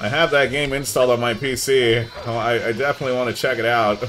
I have that game installed on my PC. Oh, I, I definitely want to check it out.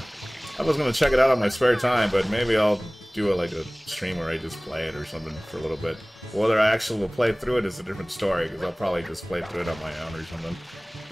I was going to check it out on my spare time, but maybe I'll do a, like a stream where I just play it or something for a little bit. Whether I actually will play through it is a different story, because I'll probably just play through it on my own or something.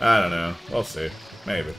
I don't know. We'll see. Maybe.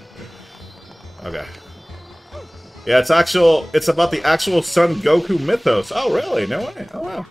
Okay. Yeah, it's actual. It's about the actual Son Goku mythos. Oh, really? No way. Oh, wow.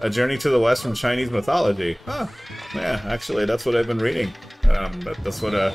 A journey to the west from Chinese mythology. Huh. Yeah, actually, that's what I've been reading. Um, that's what uh,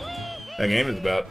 that game is about.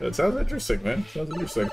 It sounds interesting, man. Sounds interesting.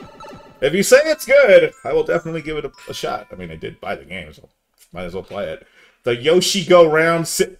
If you say it's good, I will definitely give it a, a shot. I mean, I did buy the game, so might as well play it. The Yoshi Go Round si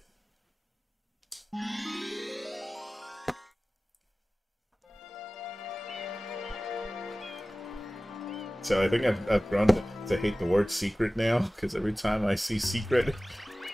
So I think I've, I've grown to, to hate the word secret now, because every time I see secret,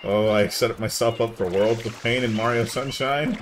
oh, I set up myself up for worlds of pain in Mario Sunshine.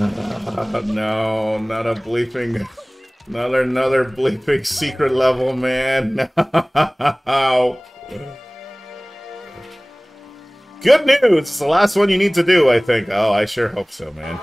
Uh, no, not a bleeping, another, another bleeping secret level, man. No. Good news! It's the last one you need to do, I think. Oh, I sure hope so, man.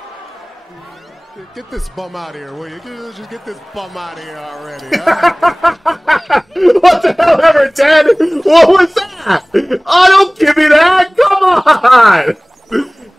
Get this bum out of here, will you? Just get this bum out of here already. what the hell ever, Ted? What was that? Oh, don't give me that! Come on!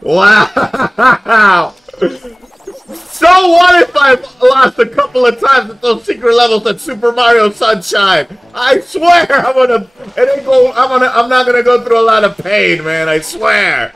Wow! So what if I've lost a couple of times at those secret levels at Super Mario Sunshine? I swear I'm gonna it ain't go I'm gonna I'm not gonna go through a lot of pain, man, I swear.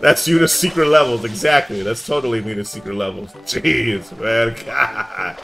That's you to secret levels, exactly. That's totally me to secret levels. Jeez, man. God.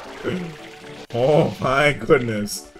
Oh my goodness.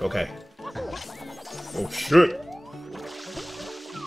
Okay. Oh shit.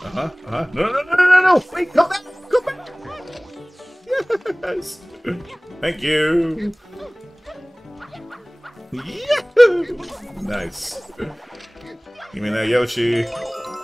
Uh-huh. Uh-huh. No, no, no, no, no, no! Wait, come back! Come back! Yes! Thank you! Yahoo! Nice. Give me that Yoshi.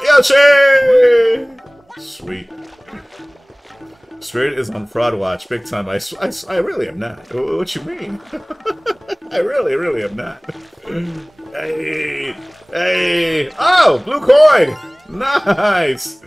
Yoshi! Sweet. Spirit is on fraud watch, big time. I, I, I really am not. What you mean? I really, really am not. Hey! Hey! Oh! Blue coin! Nice!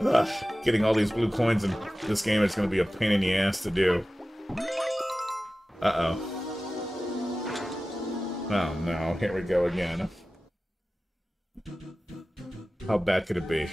Ugh, getting all these blue coins in this game is going to be a pain in the ass to do. Uh-oh. Oh no, here we go again. How bad could it be?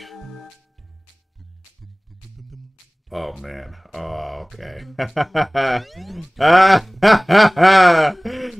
Oh man. Oh, okay.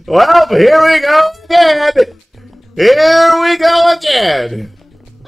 well, here we go again! Here we go again.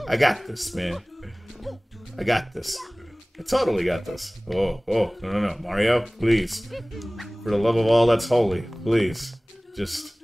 I got this, man. I got this. I totally got this. Oh, oh, no, no, no. Mario, please. For the love of all that's holy, please. Just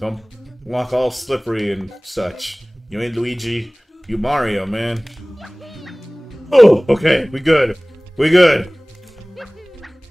don't walk all slippery and such. You ain't Luigi. You Mario, man. Oh, okay. We good. We good.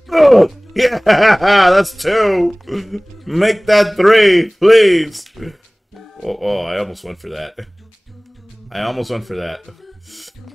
Oh, yeah, that's two. Make that three, please. Oh, oh, I almost went for that. I almost went for that.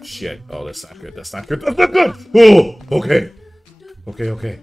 Shit. Oh, that's not good. That's not good. That's not good. Oh, okay. Okay, okay.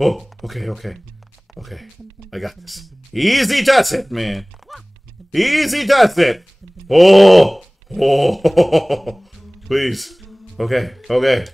Oh, okay, okay. Okay. I got this. Easy does it, man. Easy does it. Oh. Oh. Please. Okay, okay.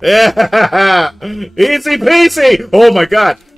Yeah! Easy peasy! Oh my god!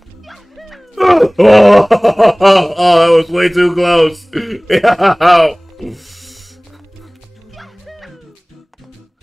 Oh, oh, that was way too close. Yeah.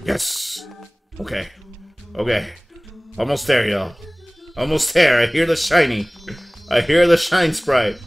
Yes. Okay. Okay. Almost there, y'all. Almost there. I hear the shiny. I hear the shine sprite.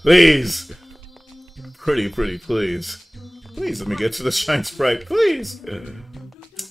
Please. Pretty, pretty, please. Please let me get to the shine sprite. Please.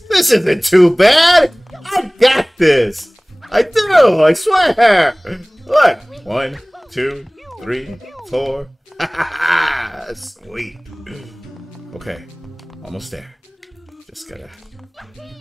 This isn't too bad. I got this. I do. I swear. Look. One, two, three, four. Sweet. Okay. Almost there. Just gotta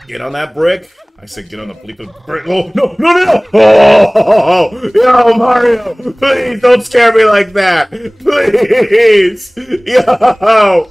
get on that brick. I said get on the bleeping brick. Oh, no, no, no, no. Oh, yo, Mario. Please don't scare me like that. Please. Yo.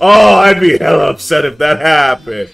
Oh, I'd be hell upset if that happened.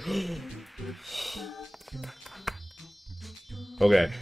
Okay.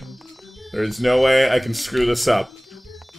There's no way I can screw this up.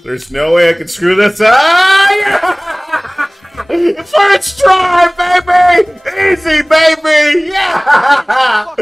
There's no way I can screw this up. Yeah! First try, baby! Easy, baby! Yeah!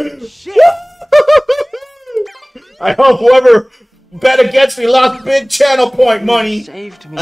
I hope whoever bet against me lost big channel point money. Saved me.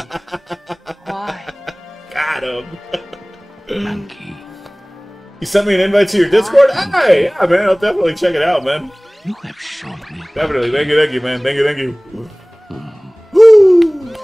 Why? Got him. Monkey. You sent me an invite to your Discord? Hey, yeah, man, I'll definitely check it out, man. You have shown me. Definitely. Thank you, thank you, man. Thank you, thank you. Hmm. Woo!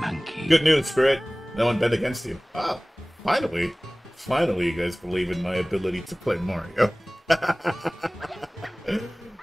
Monkey. Good news, Spirit. No one bet against you. Ah, finally. Finally, you guys believe in my ability to play Mario.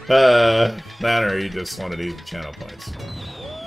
uh, or you just wanted eat channel points.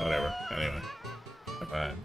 Whatever. Anyway. Fine.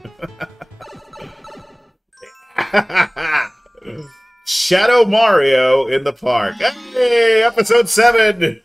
Shadow Mario in the park. Hey, episode 7!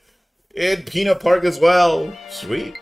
In Pinna Park as well. Sweet.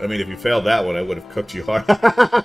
I mean, if you failed that one, I would have cooked you hard.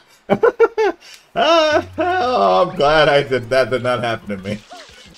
oh, I'm glad I did that. Did not happen to me.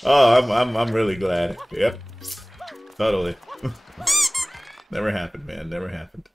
Oh, I'm, I'm, I'm really glad. Yep, totally. Never happened, man. Never happened.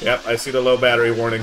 Yep, I see the low battery warning.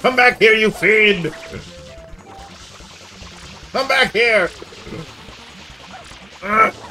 Come back here, you fiend! Come back here! Ah.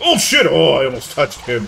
Oh shit! Oh, I almost touched him.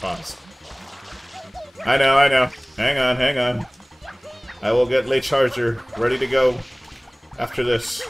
Pause. I know, I know. Hang on, hang on. I will get late charger ready to go after this.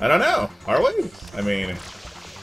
I don't know. Are we? I mean,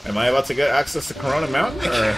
am I about to get access to Corona Mountain or?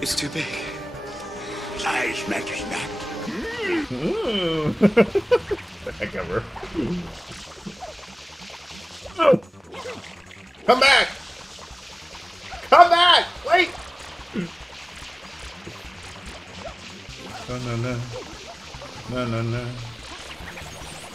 It's too big. Size matters not. Mm. the heck ever. Oh. Come back! No, no, no. No, no, no.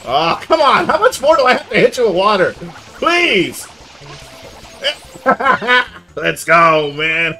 Oh, come on! How much more do I have to hit you with water? Please! Let's go, man!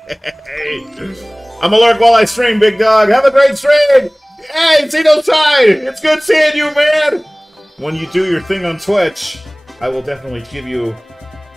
I'm alert while I stream, big dog. Have a great stream! Hey, Zeno Tide! It's good seeing you, man! When you do your thing on Twitch, I will definitely give you...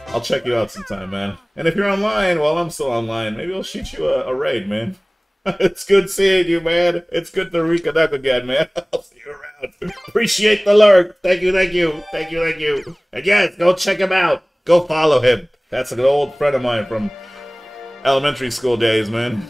I'll check you out sometime, man. And if you're online, while I'm still online, maybe I'll shoot you a, a raid, man. It's good seeing you, man. It's good to reconnect again, man. I'll see you around. Appreciate the lurk. Thank you, thank you, thank you, thank you. And yes, go check him out. Go follow him. That's an old friend of mine from elementary school days, man.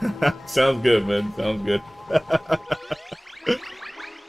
Sounds good, man. Sounds good.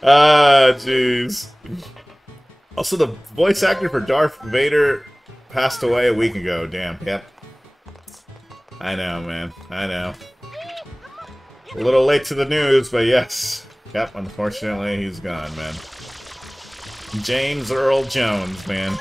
ah, jeez. Also, the voice actor for Darth Vader passed away a week ago. Damn. Yep. I know, man. I know. A little late to the news, but yes. Yep, unfortunately, he's gone, man. James Earl Jones, man.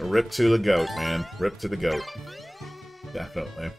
Rip to the goat, man. Rip to the goat. Definitely.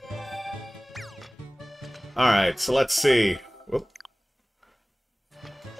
Alright, so let's see. Whoop.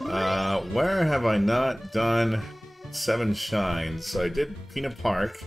Uh, where have I not done Seven Shines? So I did Pinna Park.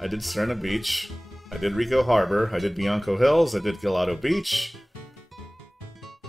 I did Sirena Beach. I did Ricco Harbor. I did Bianco Hills. I did Gelato Beach.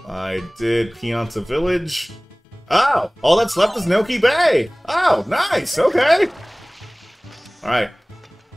I did Pianta Village. Oh, all that's left is Noki Bay. Oh, nice. Okay. All right.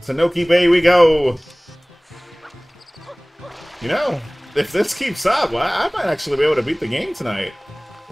To Noki Bay we go. You know, if this keeps up, I, I might actually be able to beat the game tonight.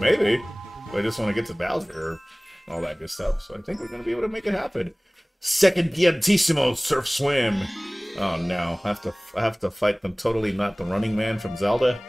Maybe. But I just want to get to Bowser all that good stuff. So I think we're going to be able to make it happen. Second Piantissimo Surf Swim. Oh no, I have to I have to fight them totally not the running man from Zelda.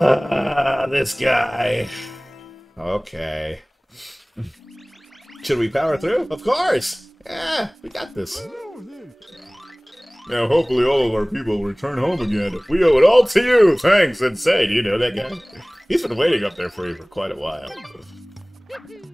Ah, this guy. Okay. Should we power through? Of course! Yeah, we got this. Now, hopefully all of our people will return home again. We owe it all to you! Thanks, Insane, you know that guy? He's been waiting up there for you for quite a while.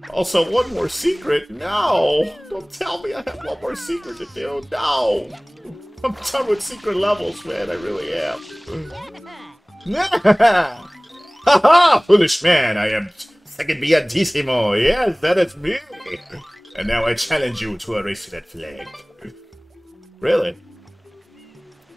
Also, one more secret? No! Don't tell me I have one more secret to do. No! I'm done with secret levels, man. I really am. Ha ha! Foolish man, I am second Piantissimo. Yes, that is me. And now I challenge you to a race that flag. Really?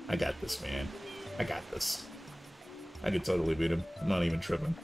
I got this, man. I got this. I can totally beat him. I'm not even tripping.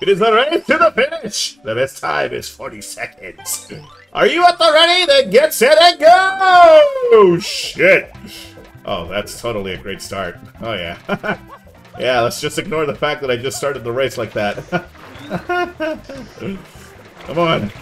It is the race to the finish! The best time is 40 seconds. Are you at the ready? Then get set and go! Oh, shit! Oh, that's totally a great start. Oh, yeah. yeah, let's just ignore the fact that I just started the race like that. Come on.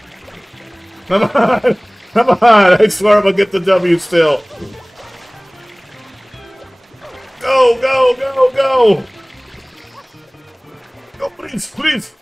Come on! Come on! I swear I'm gonna get the W still. Go, go, go, go! Go, please, please!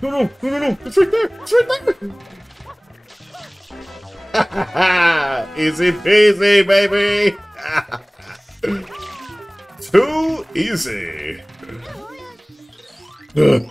No, no, no, no, no! It's right there! It's right there! easy peasy, baby! Too easy!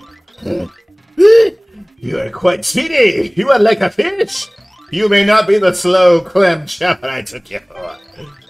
you are quite speedy! You are like a fish! You may not be the slow clam chopper I took you for.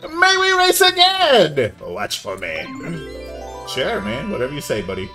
May we race again? Watch for me. Sure, man. Whatever you say, buddy.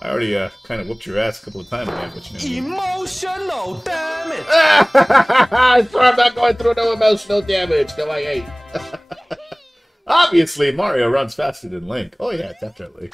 I already uh, kind of whooped your ass a couple of times, man, but you know. Emotional damage! I swear I'm not going through no emotional damage. Go I hate. Obviously, Mario runs faster than Link. Oh yeah, definitely.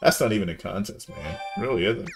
That's not even a contest, man. It really isn't.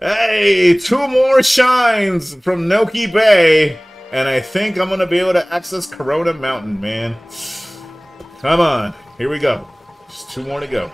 Hey, two more shines from Noki Bay. And I think I'm going to be able to access Corona Mountain, man. Come on. Here we go. Just two more to go.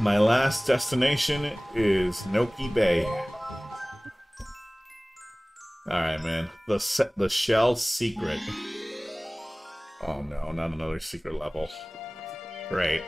My last destination is Noki Bay. Alright, man. The se the shell secret. Oh no, not another secret level. Great.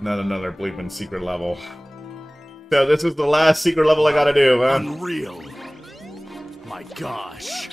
Not another bleeping secret level. So this is the last secret level I gotta do, man. Unreal. My gosh.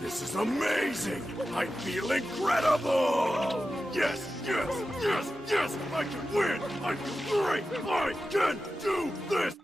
This is amazing. I feel incredible. Yes, yes, yes, yes. I can win. I can great. I can do this.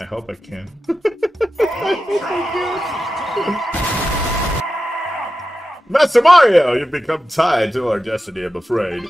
I hope I can. Master Mario, you've become tied to our destiny, I'm afraid.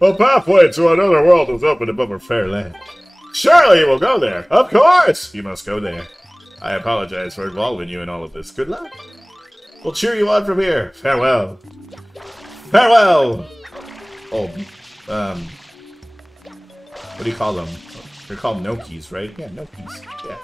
A pathway to another world is open above our fair land. Surely you will go there. Of course! You must go there. I apologize for involving you in all of this. Good luck. We'll cheer you on from here. Farewell. Farewell! Oh, um... What do you call them? They're called Nokis, right? Yeah, Nokis. Yeah.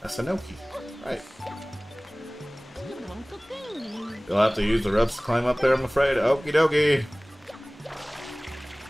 That's a Noki. Right. You'll have to use the ropes to climb up there, I'm afraid. Okie dokie.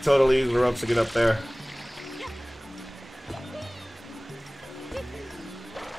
Totally use the ropes to get up there.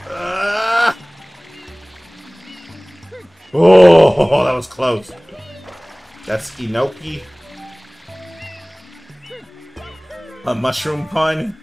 Ah! Oh, that was close. That's Enoki. A mushroom pun?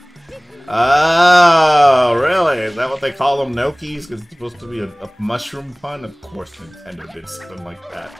Oh, really? Is that what they call them, Nokis? Because it's supposed to be a, a, mushroom pun? Of course Nintendo did something like that.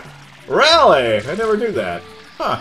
Really? I never knew that. Huh.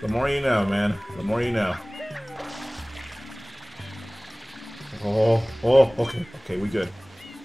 The more you know, man. The more you know. Oh, oh, okay, okay, we good.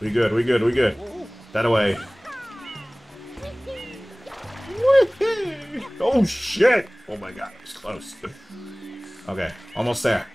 We good, we good, we good. That away. Oh shit! Oh my god, it was close. Okay, almost there.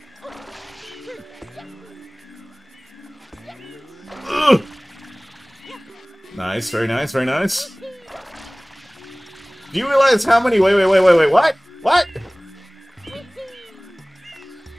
Ugh. Nice, very nice, very nice. Do you realize how many- wait, wait, wait, wait, wait, what? What?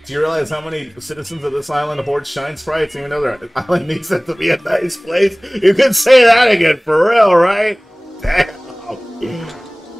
Do you realize how many citizens of this island hoard shine sprites even though their island needs it to be a nice place? You can say that again, for real, right?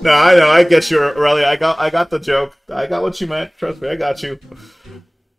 No, I know, I get you, Aurelia. I got I got the joke. I got what you meant. Trust me, I got you.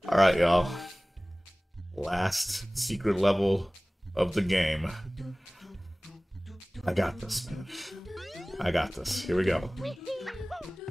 Alright, y'all. Last secret level of the game. I got this, man. I got this. Here we go.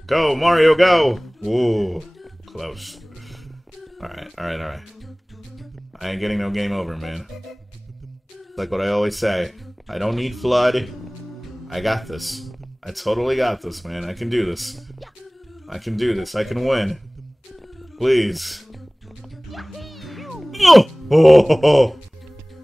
Go, Mario, go! Ooh, close. Alright, alright, alright. I ain't getting no game over, man. Like what I always say. I don't need FLUDD. I got this. I totally got this, man. I can do this. I can do this. I can win. Please. Oh! oh.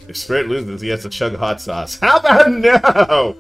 If Spirit loses, he has to chug hot sauce. How about no?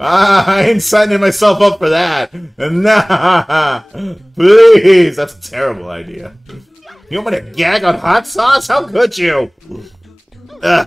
Ah, I ain't signing myself up for that. Nah. Please. That's a terrible idea. You want me to gag on hot sauce? How could you? Uh,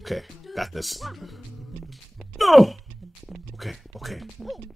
okay, got this. No! Okay, okay.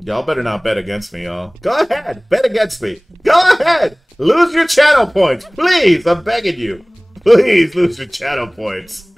Y'all better not bet against me, y'all. Go ahead, bet against me. Go ahead! Lose your channel points, please! I'm begging you. Please lose your channel points.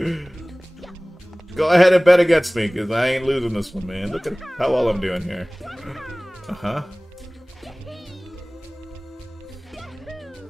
Go ahead and bet against me, because I ain't losing this one, man. Look at how well I'm doing here. Uh-huh.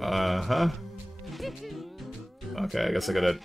Uh-huh. Okay, I guess I gotta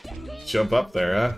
jump up there, huh?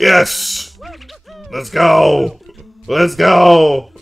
Yes! Let's go! Let's go!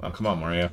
Oh, come on, Mario.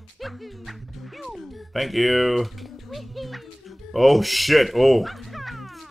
Thank you. Oh, shit. Oh.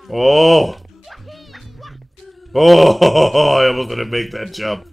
Oh! Oh, I almost didn't make that jump.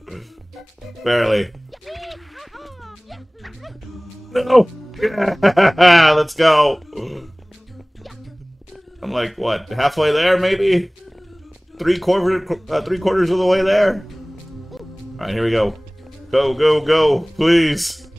Barely. No! Yeah, let's go. I'm like, what, halfway there, maybe? Three quarter, uh, three quarters of the way there? Alright, here we go. Go, go, go, please.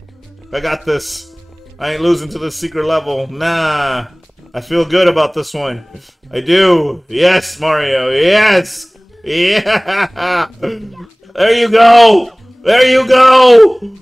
I got this. I ain't losing to this secret level. Nah. I feel good about this one. I do. Yes, Mario. Yes. Yeah. There you go. There you go.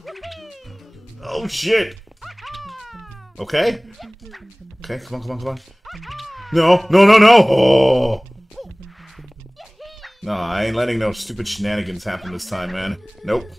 Oh, shit. Okay. Okay, come on, come on, come on. No, no, no, no. Oh. No, I ain't letting no stupid shenanigans happen this time, man. Nope.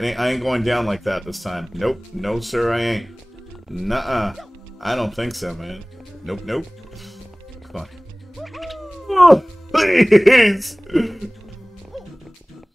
I ain't, going down like that this time. Nope. No, sir, I ain't. Nuh-uh. I don't think so, man. Nope, nope. Come on. Oh, please!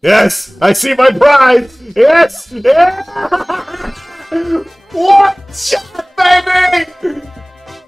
Yes! I see my prize! Yes! Yeah! What shot, baby! Woo!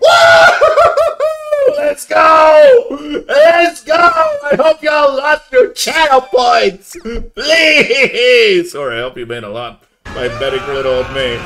Let's go! Let's go! I hope y'all lost your channel points! Please! Or I hope you made a lot by betting little old me.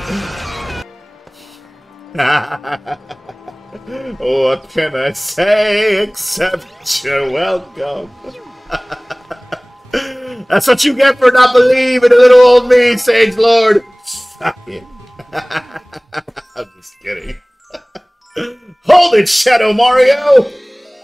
what can I say except you're welcome? That's what you get for not believing in little old me, Sage Lord! Stop it. I'm just kidding. Hold it, Shadow Mario!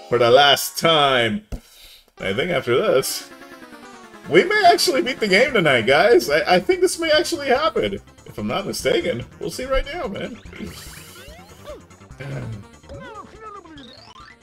For the last time. I think after this, we may actually beat the game tonight, guys. I, I think this may actually happen. If I'm not mistaken. We'll see right now, man.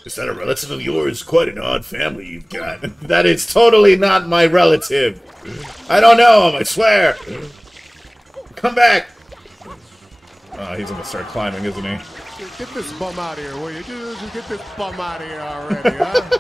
Is that a relative of yours? Quite an odd family you've got. that is totally not my relative. I don't know him, I swear. Come back. Oh, he's gonna start climbing, isn't he? Get this bum out of here, will you? Just get this bum out of here already, huh?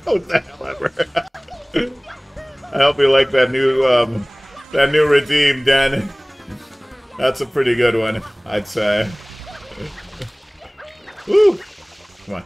What the hell ever. I hope you like that new, um, that new redeem, Dan. That's a pretty good one, I'd say. Woo! Come on.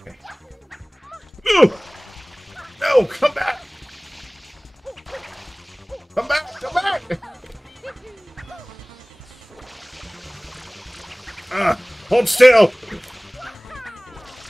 Okay. No! No, come back! Come back, come back! Hold still!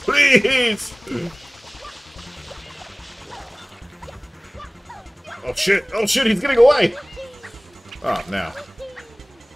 Please! Oh shit, oh shit, he's getting away! Oh, no.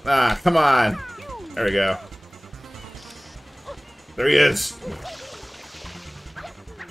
Ah, come on. There we go. There he is.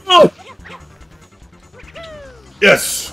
Oh! Yes!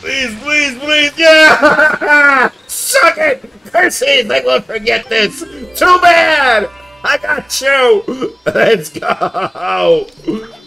Please, please, please, yeah! Suck it! Curses, they won't forget this! Too bad! I got you! Let's go!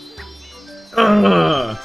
Uh.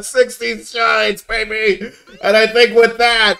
60 shines, baby! And I think with that,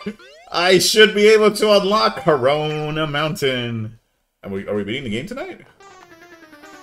I should be able to unlock Corona Mountain. Are we, are we beating the game tonight?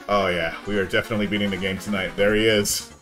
Oh yeah, we are definitely beating the game tonight. There he is.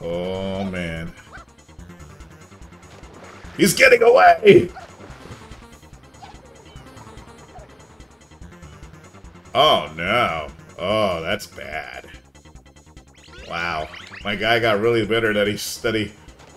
Oh man. He's getting away! Oh no. Oh, that's bad. Wow. My guy got really bitter that he, that he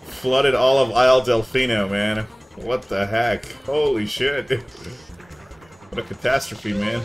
flooded all of Isle Delfino, man. What the heck? Holy shit. what a catastrophe, man.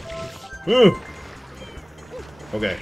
Whew. Okay.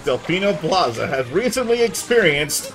Delfino Plaza has recently experienced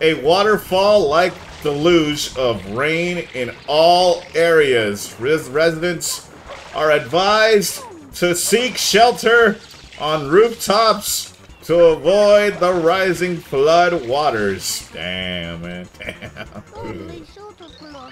a waterfall-like deluge of rain in all areas. Res residents are advised to seek shelter on rooftops to avoid the rising flood waters. Damn, man. Damn.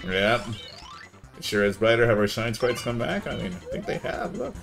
yep. Sure is brighter. Have our shine sprites come back? I mean, I think they have. Look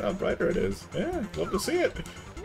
how brighter it is. Yeah, love to see it.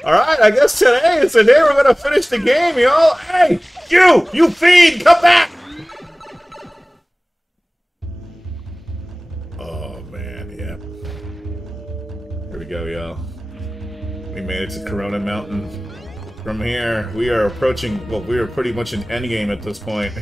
Alright, I guess today is the day we're gonna finish the game, y'all. Hey, you! You feed! Come back! Oh, man, yeah. Here we go, y'all. We made it to Corona Mountain. From here, we are approaching, well, we are pretty much in endgame at this point.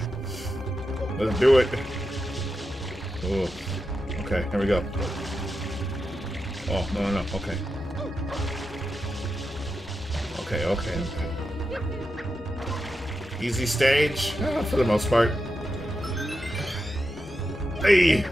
Let's do it. Oh, okay, here we go. Oh, no, no, no, okay. Okay, okay. Easy stage, eh, for the most part. Hey!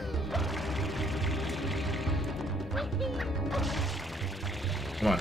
Come on.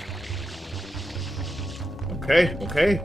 Okay, okay.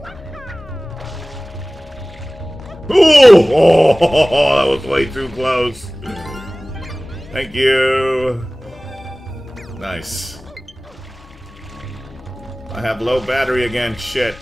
Ooh! Oh, that was way too close. Thank you. Nice. Have low battery again. Shit.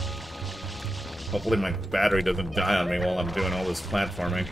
Hopefully my battery doesn't die on me while I'm doing all this platforming.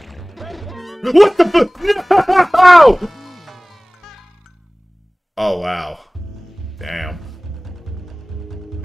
What the fuck? No! Oh, wow. Damn.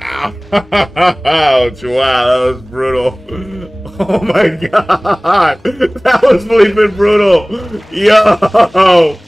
Ouch, wow, that was brutal. Oh my god! That was bleeping brutal! Yo!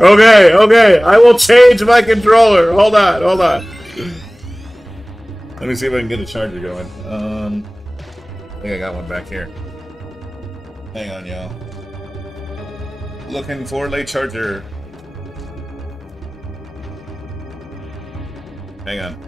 Okay, okay, I will change my controller. Hold on, hold on. Let me see if I can get a charger going. Um, I think I got one back here. Hang on, y'all. Looking for late charger. Hang on.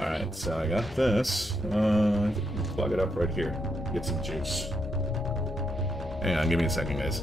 Alright, so I got this. Uh, plug it up right here. Get some juice. Hang on, give me a second, guys.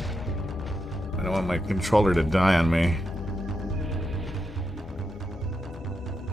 I don't want my controller to die on me.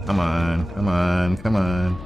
Come on, come on, come on.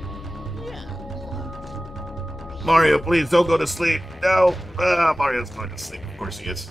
Mario, please don't go to sleep. No. Ah, Mario's going to sleep. Of course he is.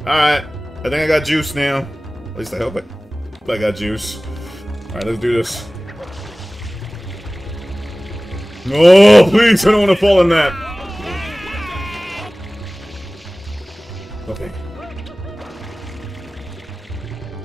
Alright. I think I got juice now. At least I hope it. I got juice. Alright, let's do this. No, please, I don't want to fall in that. Okay.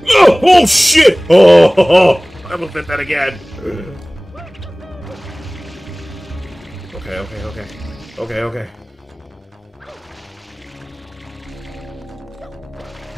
Oh, oh shit! Oh, oh, I almost did that again. Okay, okay, okay. Okay, okay.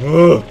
Ugh.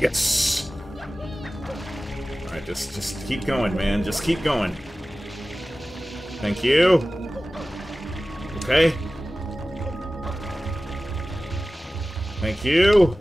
Yes. All right, just just keep going, man. Just keep going. Thank you. Okay. Thank you.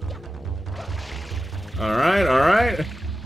All right, all right.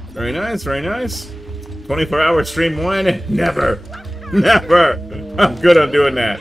Very nice, very nice. 24 hour stream one? Never. Never. I'm good on doing that.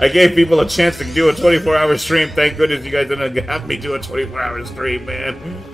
I gave people a chance to do a 24 hour stream. Thank goodness you guys didn't have me do a 24 hour stream, man.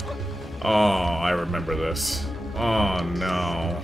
Oh, I remember this. Oh, no.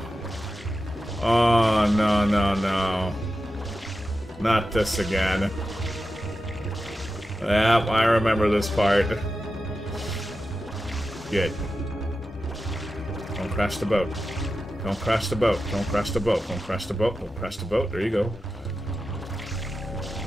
Oh, no, no, no. Not this again. Yep, I remember this part. Good. Don't crash the boat. Don't crash the boat. Don't crash the boat. Don't crash the boat. Don't crash the boat. There you go.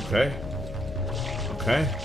Okay. Okay.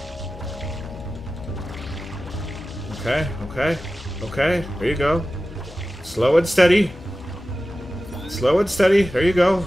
Okay, okay, okay. There you go. Slow and steady. Slow and steady. There you go.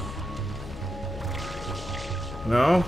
No.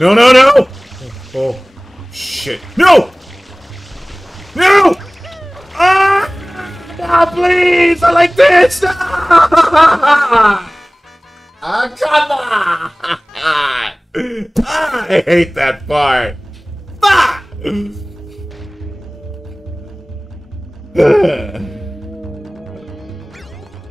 No, no, no! Oh, shit. No! No! Ah! No, please! I like this! Ah, come on! I hate that part. Ah!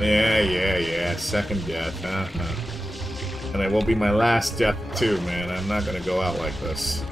yeah, yeah, yeah. Second death. Uh -huh. And it will be my last death too, man. I'm not gonna go out like this.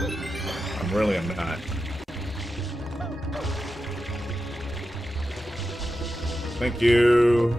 I'm really am not. Thank you.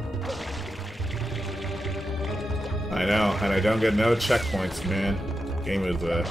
I know, and I don't get no checkpoints, man. Game is uh,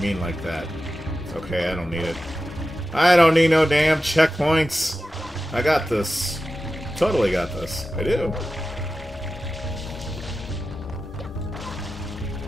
mean like that. It's okay, I don't need it. I don't need no damn checkpoints. I got this. Totally got this. I do.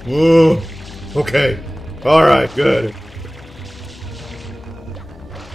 Whoa. Okay. Alright, good.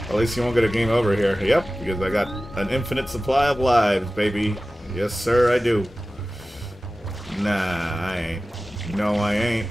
At least you won't get a game over here. Yep, because I got an infinite supply of lives, baby. Yes, sir, I do. Nah, I ain't. No, I ain't.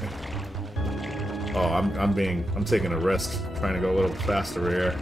Oh, I'm, I'm being, I'm taking a risk, trying to go a little faster here.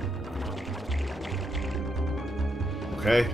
Okay.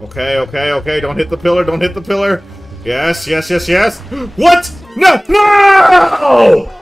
Okay, okay, okay, don't hit the pillar, don't hit the pillar. Yes, yes, yes, yes. What? No, no!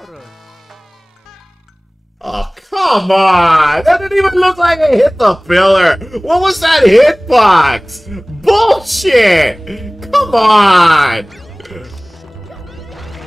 Come on! That didn't even look like it hit the pillar! What was that hitbox? Bullshit! Come on!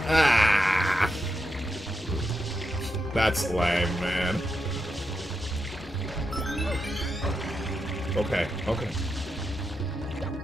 Ah. That's lame, man. Okay, okay.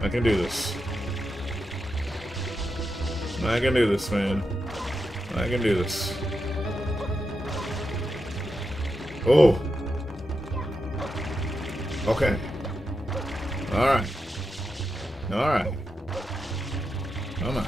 I can do this. I can do this, man. I can do this. Oh. Okay. Alright. Alright. Come on.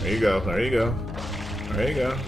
There you go. There you go. There you go.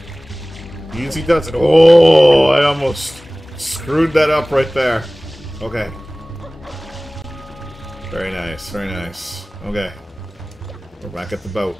Easy does it. Oh, I almost screwed that up right there. Okay. Very nice. Very nice. Okay. We're back at the boat.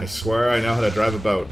I swear I know how to drive a boat.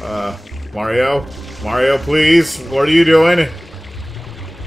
Uh, Mario? Mario, please? What are you doing?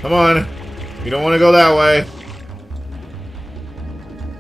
Come on. You don't want to go that way.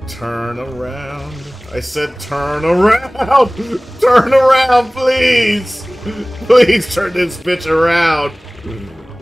Turn around. I said turn around! Turn around, please! Please turn this bitch around.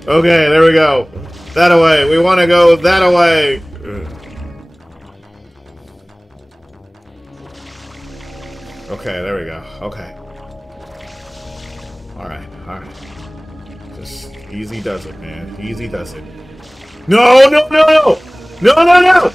Okay, there we go. That away. We want to go that away. Okay, there we go. Okay. Alright, alright. Just easy does it, man. Easy does it. No, no, no! No, no, no!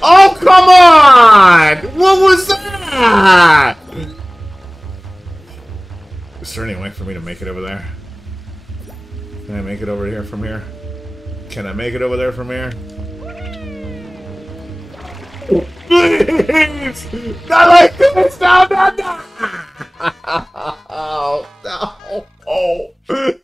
Oh, come on! What was that? Is there any way for me to make it over there? Can I make it over here from here? Can I make it over there from here? Please! Not like this! No, no, no! Oh, no! Oh,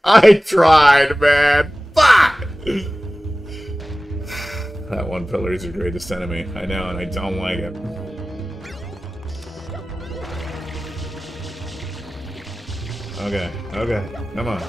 I tried, man! Fuck! That one pillar is your greatest enemy. I know, and I don't like it. Okay, okay, come on.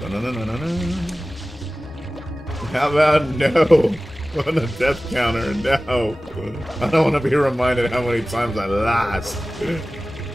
No, no, no, no, no. How about no? On a death counter, no. I don't want to be reminded how many times I lost.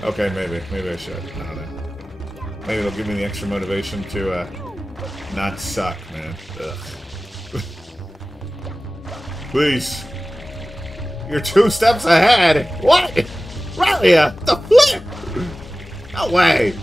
Okay, maybe. Maybe I should. I don't know. Maybe it'll give me the extra motivation to, uh, not suck, man. Please. You're two steps ahead. What? Ralia, the flip! No way.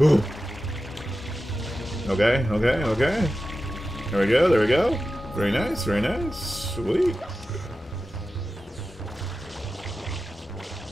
Ooh. Okay, okay, okay. There we go, there we go. Very nice, very nice. Sweet.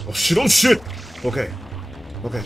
Oh shit, oh shit! Okay. Okay.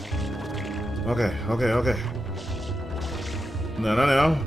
Okay, okay, okay. No, no, no.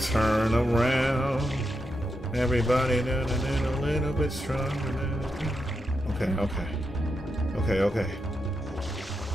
Turn around. Everybody no, a little bit stronger. Okay, okay. Okay, okay.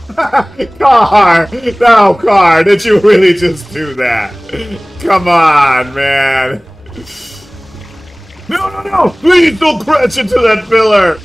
car! No, car! Did you really just do that? Come on, man! No, no, no! Please don't crash into that pillar!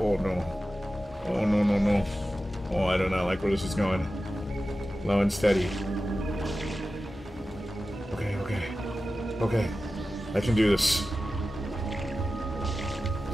Oh no. Oh no, no, no. Oh, I do not like where this is going. Low and steady. Okay, okay. Okay. I can do this.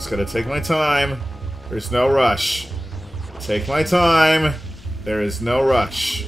Just gotta take my time. There's no rush. Take my time. There is no rush.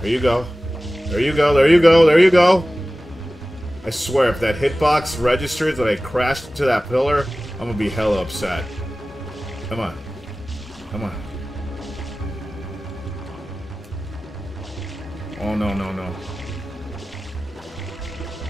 There you go. There you go, there you go, there you go. I swear, if that hitbox registers that I crashed into that pillar, I'm gonna be hella upset. Come on. Come on. Oh, no, no, no.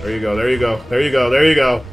There you go, there you go, there you go, there you go.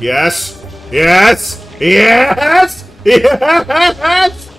Yes! Yes! Yes! Yes!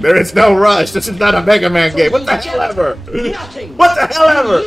There is no rush. This is not a Mega Man game. What the hell ever? Nothing. What the hell ever?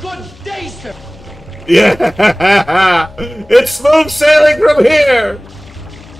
Good day, sir. Yeah! It's smooth sailing from here!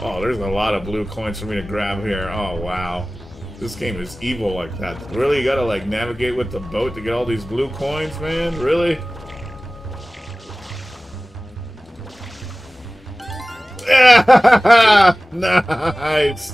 Oh, there's a lot of blue coins for me to grab here. Oh, wow. This game is evil like that. Really? You gotta, like, navigate with the boat to get all these blue coins, man? Really? nice!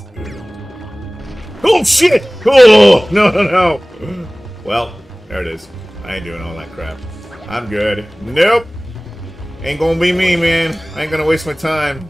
Oh, shit! Oh! No, no, no! Well, there it is. I ain't doing all that crap. I'm good. Nope! Ain't gonna be me, man. I ain't gonna waste my time.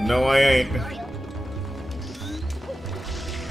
No, I ain't.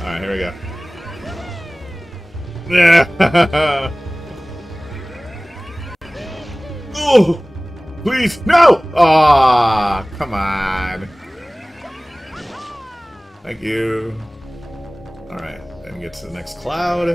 Alright, here we go. Yeah! oh! Please, no! Ah, come on. Thank you. Alright, then get to the next cloud.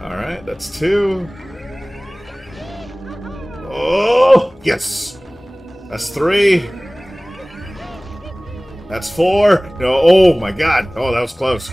Alright, that's two. Oh, yes! That's three. That's four. No, oh my god. Oh, that was close.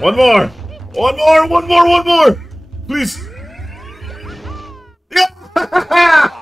One more. One more, one more, one more. Please. Yep.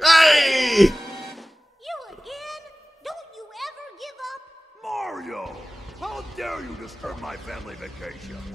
hey! you again? Don't you ever give up? Mario! How dare you disturb my family vacation?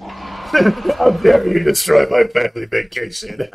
How dare you destroy my family vacation?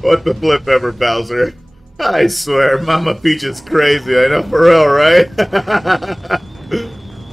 what the flip ever, Bowser? I swear, Mama Peach is crazy. I know for real, right?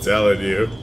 Telling you.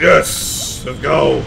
Yes! Let's go!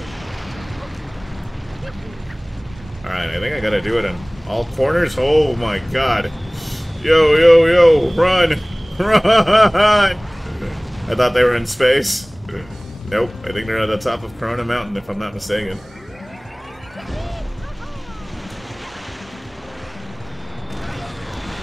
Alright, I think I gotta do it in all corners. Oh my god. Yo, yo, yo, run! Run! I thought they were in space. Nope, I think they're at the top of Corona Mountain, if I'm not mistaken.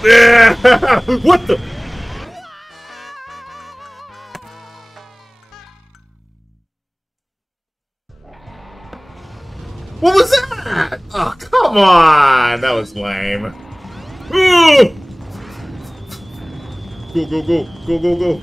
Yeah! what the? What was that? Oh, come on! That was lame. Go, go, go, go, go, go.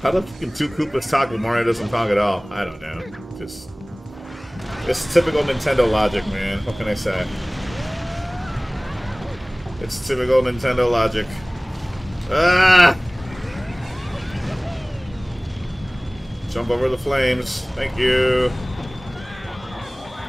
How the fucking two Koopas talk when Mario doesn't talk at all? I don't know. Just... It's typical Nintendo logic, man. What can I say? It's typical Nintendo logic. Ah! Jump over the flames. Thank you.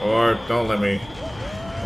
Or don't let me.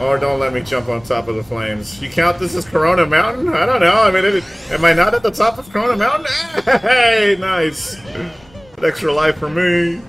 Or don't let me jump on top of the flames. You count this as Corona Mountain? I don't know. I mean, it, am I not at the top of Corona Mountain? Hey, nice. An extra life for me.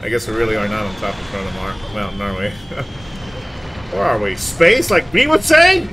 I guess we really are not on top of Corona Mountain, are we? Where are we? Space, like B would say?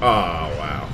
Oh, wow.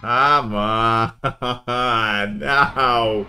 Come on. No.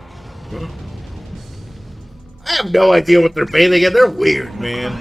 I have no idea what they're bathing in. They're weird, man.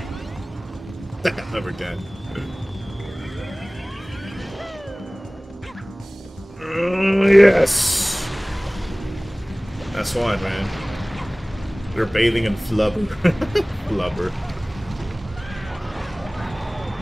Never done. Uh, yes. That's one, man. They're bathing in flubber. flubber.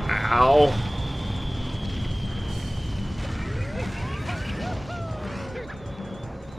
Ow.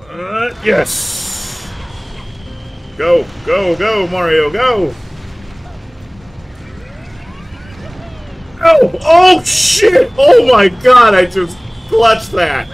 Uh, yes! Go, go, go, Mario, go! Oh, oh shit! Oh my god, I just clutched that!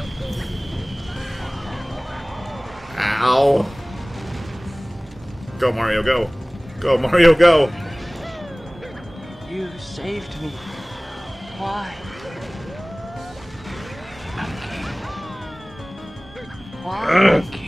Ow. Go, Mario, go. Go, Mario, go! You saved me. Why? Why?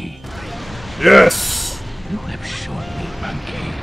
Yes! You have shown me monkey.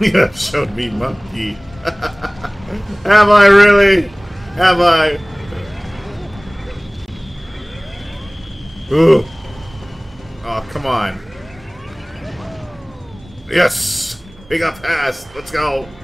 You have shown me monkey. have I really? Have I? Ooh. Oh, come on. Yes! We got past. Let's go.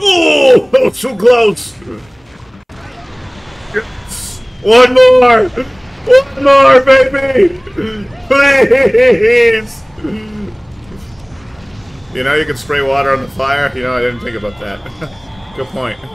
Oh, that was too close. Yes. One more. One more, baby. Please. You know you can spray water on the fire? You know, I didn't think about that. Good point.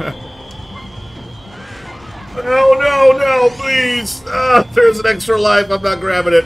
no, no, no, please. Ah, there's an extra life. I'm not grabbing it.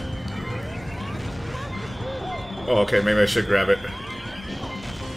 Oh, okay, maybe I should grab it.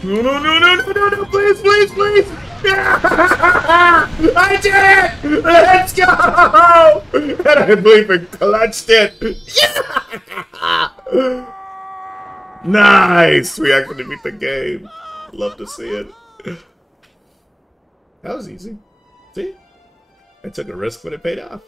No, no, no, no, no, no, no, please, please, please! I did it! Let's go! And I bleeping clutched it! Nice! We actually beat the game. Love to see it. That was easy. See? I took a risk, but it paid off.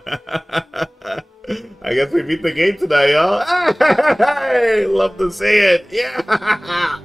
I guess we beat the game tonight, y'all. Love to see it. Yeah.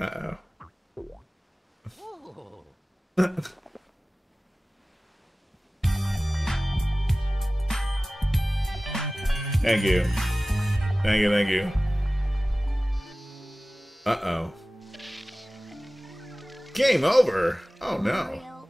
Uh oh. thank you. Thank you, thank you. Uh oh. Game over. Oh no.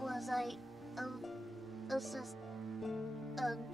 Was I um um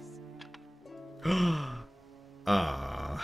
Ah.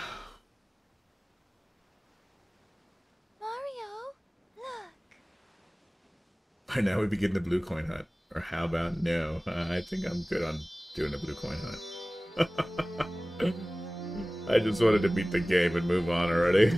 Mario? Look. By now we begin the blue coin hunt. Or how about no? Uh, I think I'm good on doing the blue coin hunt. I just wanted to beat the game and move on already.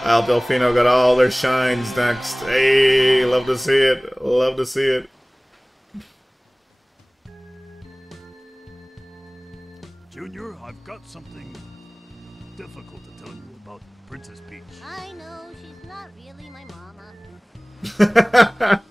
Isle Delfino got all their shines next. Hey, love to see it. Love to see it. Junior, I've got something difficult to tell you about Princess Peach. I know she's not really my mama.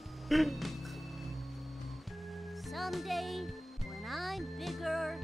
Someday, when I'm bigger,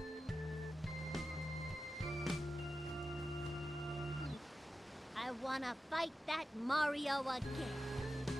I wanna fight that Mario again.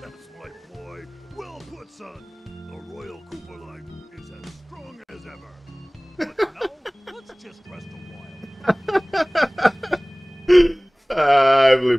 That's my boy. Well put, son. The Royal Koopa line is as strong as ever.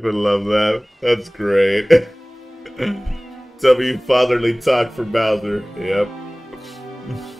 I love that. That's great. W fatherly talk for Bowser. Yep.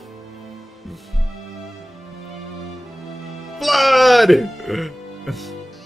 Blood!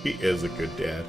he is a good dad.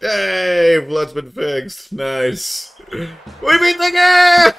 The vacation starts now. Yay! Blood's been fixed. Nice. We beat the game!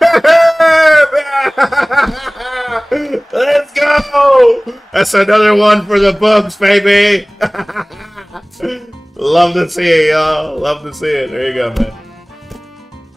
Let's go! That's another one for the books, baby! Love to see it, y'all. Love to see it. There you go, man.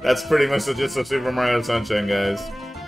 That's pretty much the gist of Super Mario Sunshine, guys.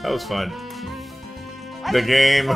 That was fun. The game.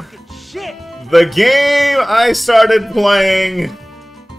The game I started playing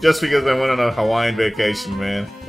just because I went on a Hawaiian vacation, man.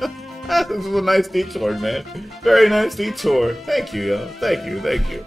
this was a nice detour, man. Very nice detour. Thank you, yo. Thank you, thank you.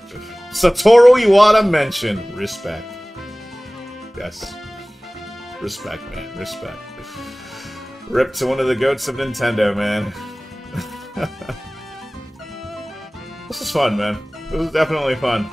Satoru Iwata mentioned respect. Yes. Respect, man. Respect. Rip to one of the goats of Nintendo, man. this is fun, man. This is definitely fun.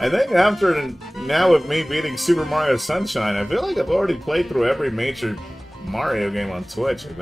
I think after now with me beating Super Mario Sunshine, I feel like I've already played through every major Mario game on Twitch, I think.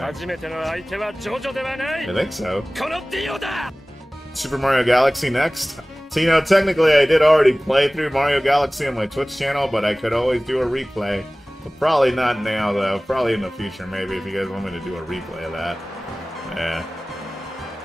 I think so. Super Mario Galaxy next. So, you know, technically I did already play through Mario Galaxy on my Twitch channel, but I could always do a replay. But probably not now, though. Probably in the future, maybe, if you guys want me to do a replay of that. Yeah.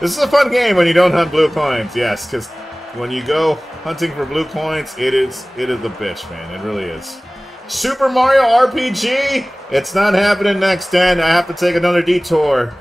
This is a fun game when you don't hunt blue coins, yes, because when you go hunting for blue coins, it is it is the bitch, man. It really is. Super Mario RPG? It's not happening next gen. I have to take another detour.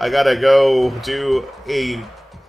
I gotta go do a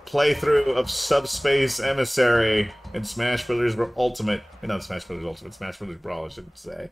playthrough of Subspace Emissary in Smash Brothers Ultimate. Eh, not Smash Brothers Ultimate, Smash Brothers Brawl, I should say.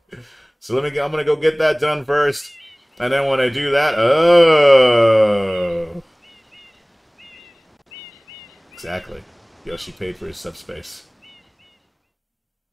So let me. I'm gonna go get that done first, and then when I do that, oh, exactly. Yoshi paid for his subspace.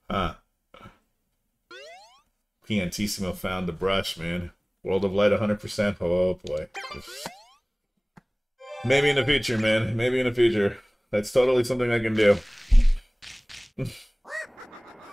Huh. Piantissimo found the brush, man. World of Light 100%. Oh, boy. Maybe in the future, man. Maybe in the future. That's totally something I can do.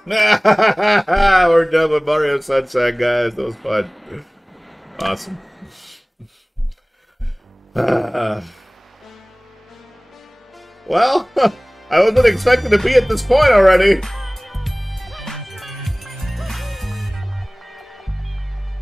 We're done with Mario Sunshine, guys. That was fun. Awesome. Well, I wasn't expecting to be at this point already.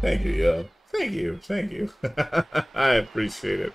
Thank you, yo. Thank you. Thank you. I appreciate it.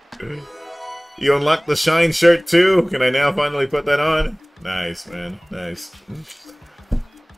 You unlocked the Shine shirt too? Can I now finally put that on? Nice, man. Nice.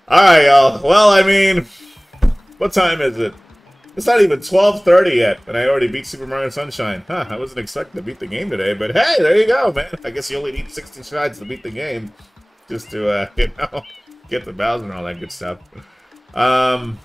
Alright, y'all. Well, I mean, what time is it? It's not even 12.30 yet, and I already beat Super Mario Sunshine. Huh, I wasn't expecting to beat the game today, but hey, there you go, man. I guess you only need 60 strides to beat the game. Just to, uh, you know, get the Bowser and all that good stuff. Um,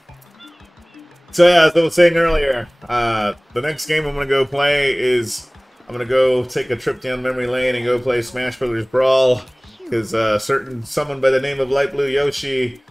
so yeah, as I was saying earlier, uh, the next game I'm to go play is... I'm going to go take a trip down memory lane and go play Smash Brothers Brawl. Because uh, certain someone by the name of Light Blue Yoshi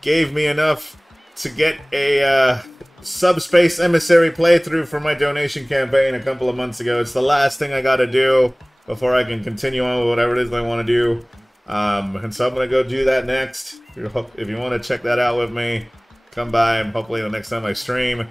gave me enough to get a... Uh, Subspace Emissary playthrough for my donation campaign a couple of months ago. It's the last thing I gotta do before I can continue on with whatever it is I want to do. Um, and so I'm gonna go do that next. If you want to check that out with me, come by and hopefully the next time I stream.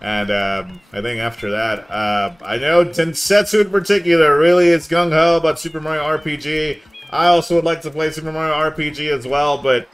And um, I think after that, uh, I know Densetsu in particular really is gung-ho about Super Mario RPG. I also would like to play Super Mario RPG as well, but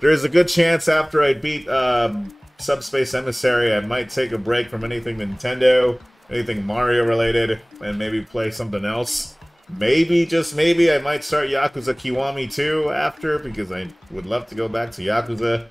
there's a good chance after I beat um, Subspace Emissary, I might take a break from anything Nintendo, anything Mario related, and maybe play something else. Maybe, just maybe, I might start Yakuza Kiwami 2 after, because I would love to go back to Yakuza.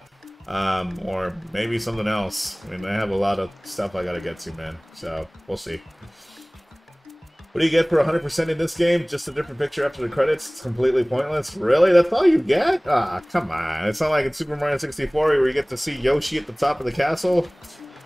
Um, or maybe something else. I mean, I have a lot of stuff I gotta get to, man. So, we'll see. What do you get for 100% in this game? Just a different picture after the credits? It's completely pointless? Really? That's all you get? Ah, come on. It's not like in Super Mario 64 where you get to see Yoshi at the top of the castle.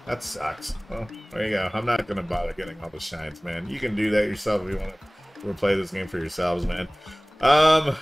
That sucks. Well, there you go. I'm not going to bother getting all the shines, man. You can do that yourself if you want to play this game for yourselves, man. Um,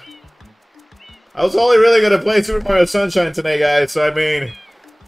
I was only really going to play Super Mario Sunshine today, guys. So, I mean,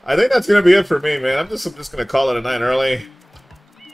I think that's going to be it for me, man. I'm just, I'm just going to call it a night early.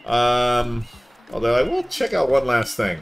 Um... Although I will check out one last thing.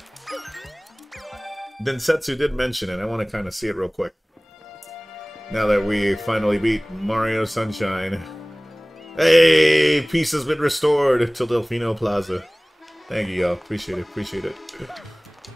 Densetsu did mention it. I want to kind of see it real quick. Now that we finally beat Mario Sunshine. Hey! Peace has been restored to Delfino Plaza. Thank you, y'all. Appreciate it. Appreciate it.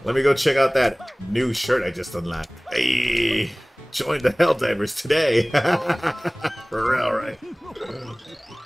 Let me go check out that new shirt I just unlocked. Hey! join the Helldivers today. for real, right?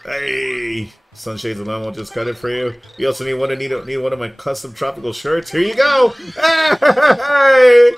Hey, Sunshades alone will just cut it for you. You also need one need, need one of my custom tropical shirts. Here you go. Hey!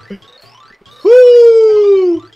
Woo!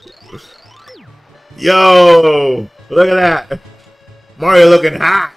Yo, look at that. Mario looking hot.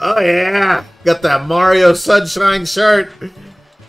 Oh yeah, got that Mario Sunshine shirt.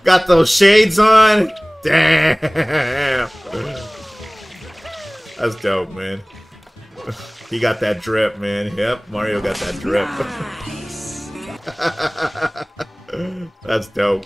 Got those shades on. Damn. That's dope, man. He got that drip, man. Yep, Mario got that drip. That's dope.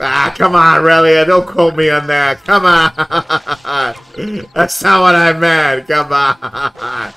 Ah, come on, Relia. Don't quote me on that. Come on. That's not what I meant. Come on.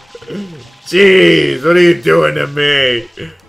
Jeez, what are you doing to me?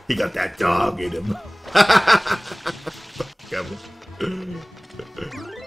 He got that dog in him.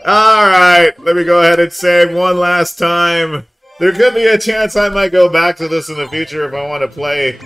Alright, let me go ahead and save one last time. There could be a chance I might go back to this in the future if I want to play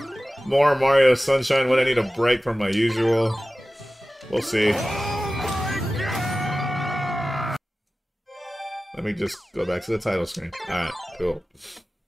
more Mario Sunshine when I need a break from my usual. We'll see. Let me just go back to the title screen. Alright, cool.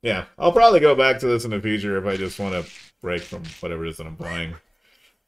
Yeah, I'll probably go back to this in the future if I just want to break from whatever it is that I'm playing.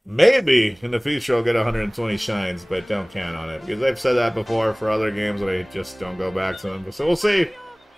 Maybe in the future I'll get 120 shines, but don't count on it. Because I've said that before for other games that I just don't go back to them. So we'll see.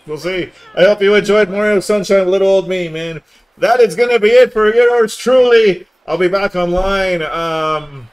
We'll see. I hope you enjoyed Mario Sunshine, little old me, man. That is going to be it for yours truly. I'll be back online. Um,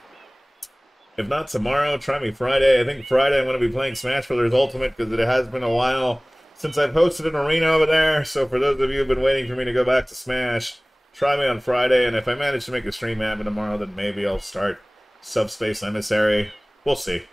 if not tomorrow, try me Friday. I think Friday I'm going to be playing Smash Brothers Ultimate because it has been a while since I've hosted an arena over there. So for those of you who've been waiting for me to go back to Smash, try me on Friday. And if I manage to make a stream happen tomorrow, then maybe I'll start Subspace Emissary. We'll see.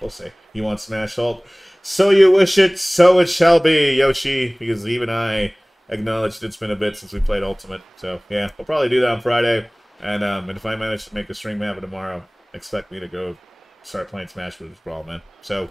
We'll see. You want Smash Ult? So you wish it, so it shall be, Yoshi. Because even I acknowledged it's been a bit since we played Ultimate. So yeah, I'll probably do that on Friday. And, um, and if I manage to make a stream happen tomorrow, expect me to go start playing Smash Bros. Brawl, man. So,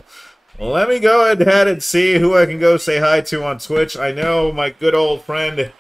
let me go ahead and see who I can go say hi to on Twitch. I know my good old friend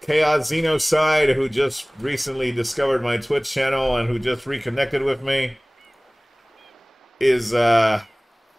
Chaos Xenocide, who just recently discovered my Twitch channel and who just reconnected with me, is uh,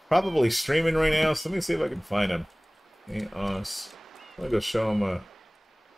probably streaming right now. So let me see if I can find him. Chaos. I'm gonna go show him a.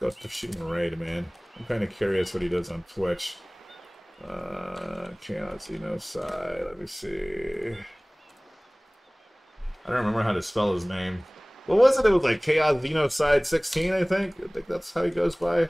Go to shoot him a raid, man. I'm kind of curious what he does on Twitch. Uh, Chaos side. Let me see. I don't remember how to spell his name. What was it? It was like Chaos Xenocide 16, I think. I think that's how he goes by. I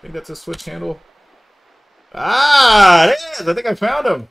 think that's his Switch handle. Ah, it is. I think I found him.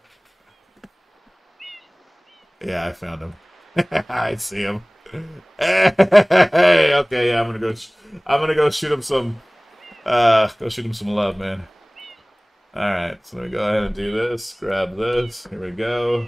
Yeah, I found him. I see him. Hey, okay, yeah, I'm gonna go. I'm gonna go shoot him some. Uh, go shoot him some love, man. Alright, so let me go ahead and do this. Grab this. Here we go.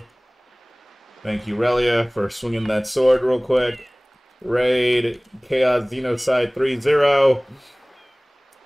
Thank you, Relia, for swinging that sword real quick. Raid, Chaos Xenocide 3-0.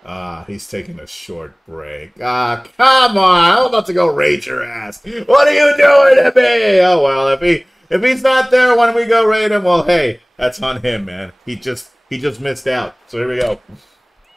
Ah, he's taking a short break. Ah, come on! I'm about to go raid your ass. What are you doing to me? Oh, well, if he if he's not there when we go raid him, well, hey, that's on him, man. He just he just missed out. So here we go.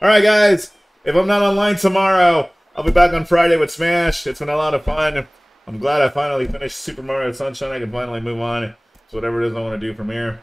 All right, guys. If I'm not online tomorrow, I'll be back on Friday with Smash. It's been a lot of fun. I'm glad I finally finished Super Mario Sunshine. I can finally move on to whatever it is I want to do from here.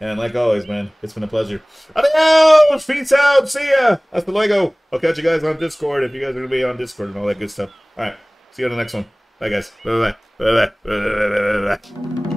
And like always, man, it's been a pleasure. Adios! Peace out! See ya! That's the Lego. I'll catch you guys on Discord if you guys are going to be on Discord and all that good stuff. Alright, see you on the next one. Bye, guys. Bye-bye. Bye-bye. Bye-bye. Bye-bye.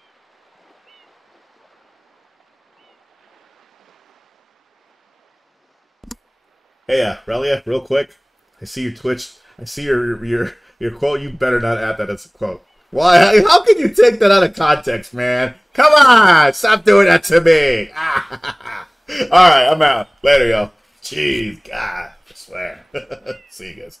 Hey, uh, Relia, real quick. I see you Twitch. I see your your your quote. You better not add that as a quote. Why? How can you take that out of context, man? Come on, stop doing that to me. All right, I'm out. Later, y'all. Jeez, God, I swear. see you guys.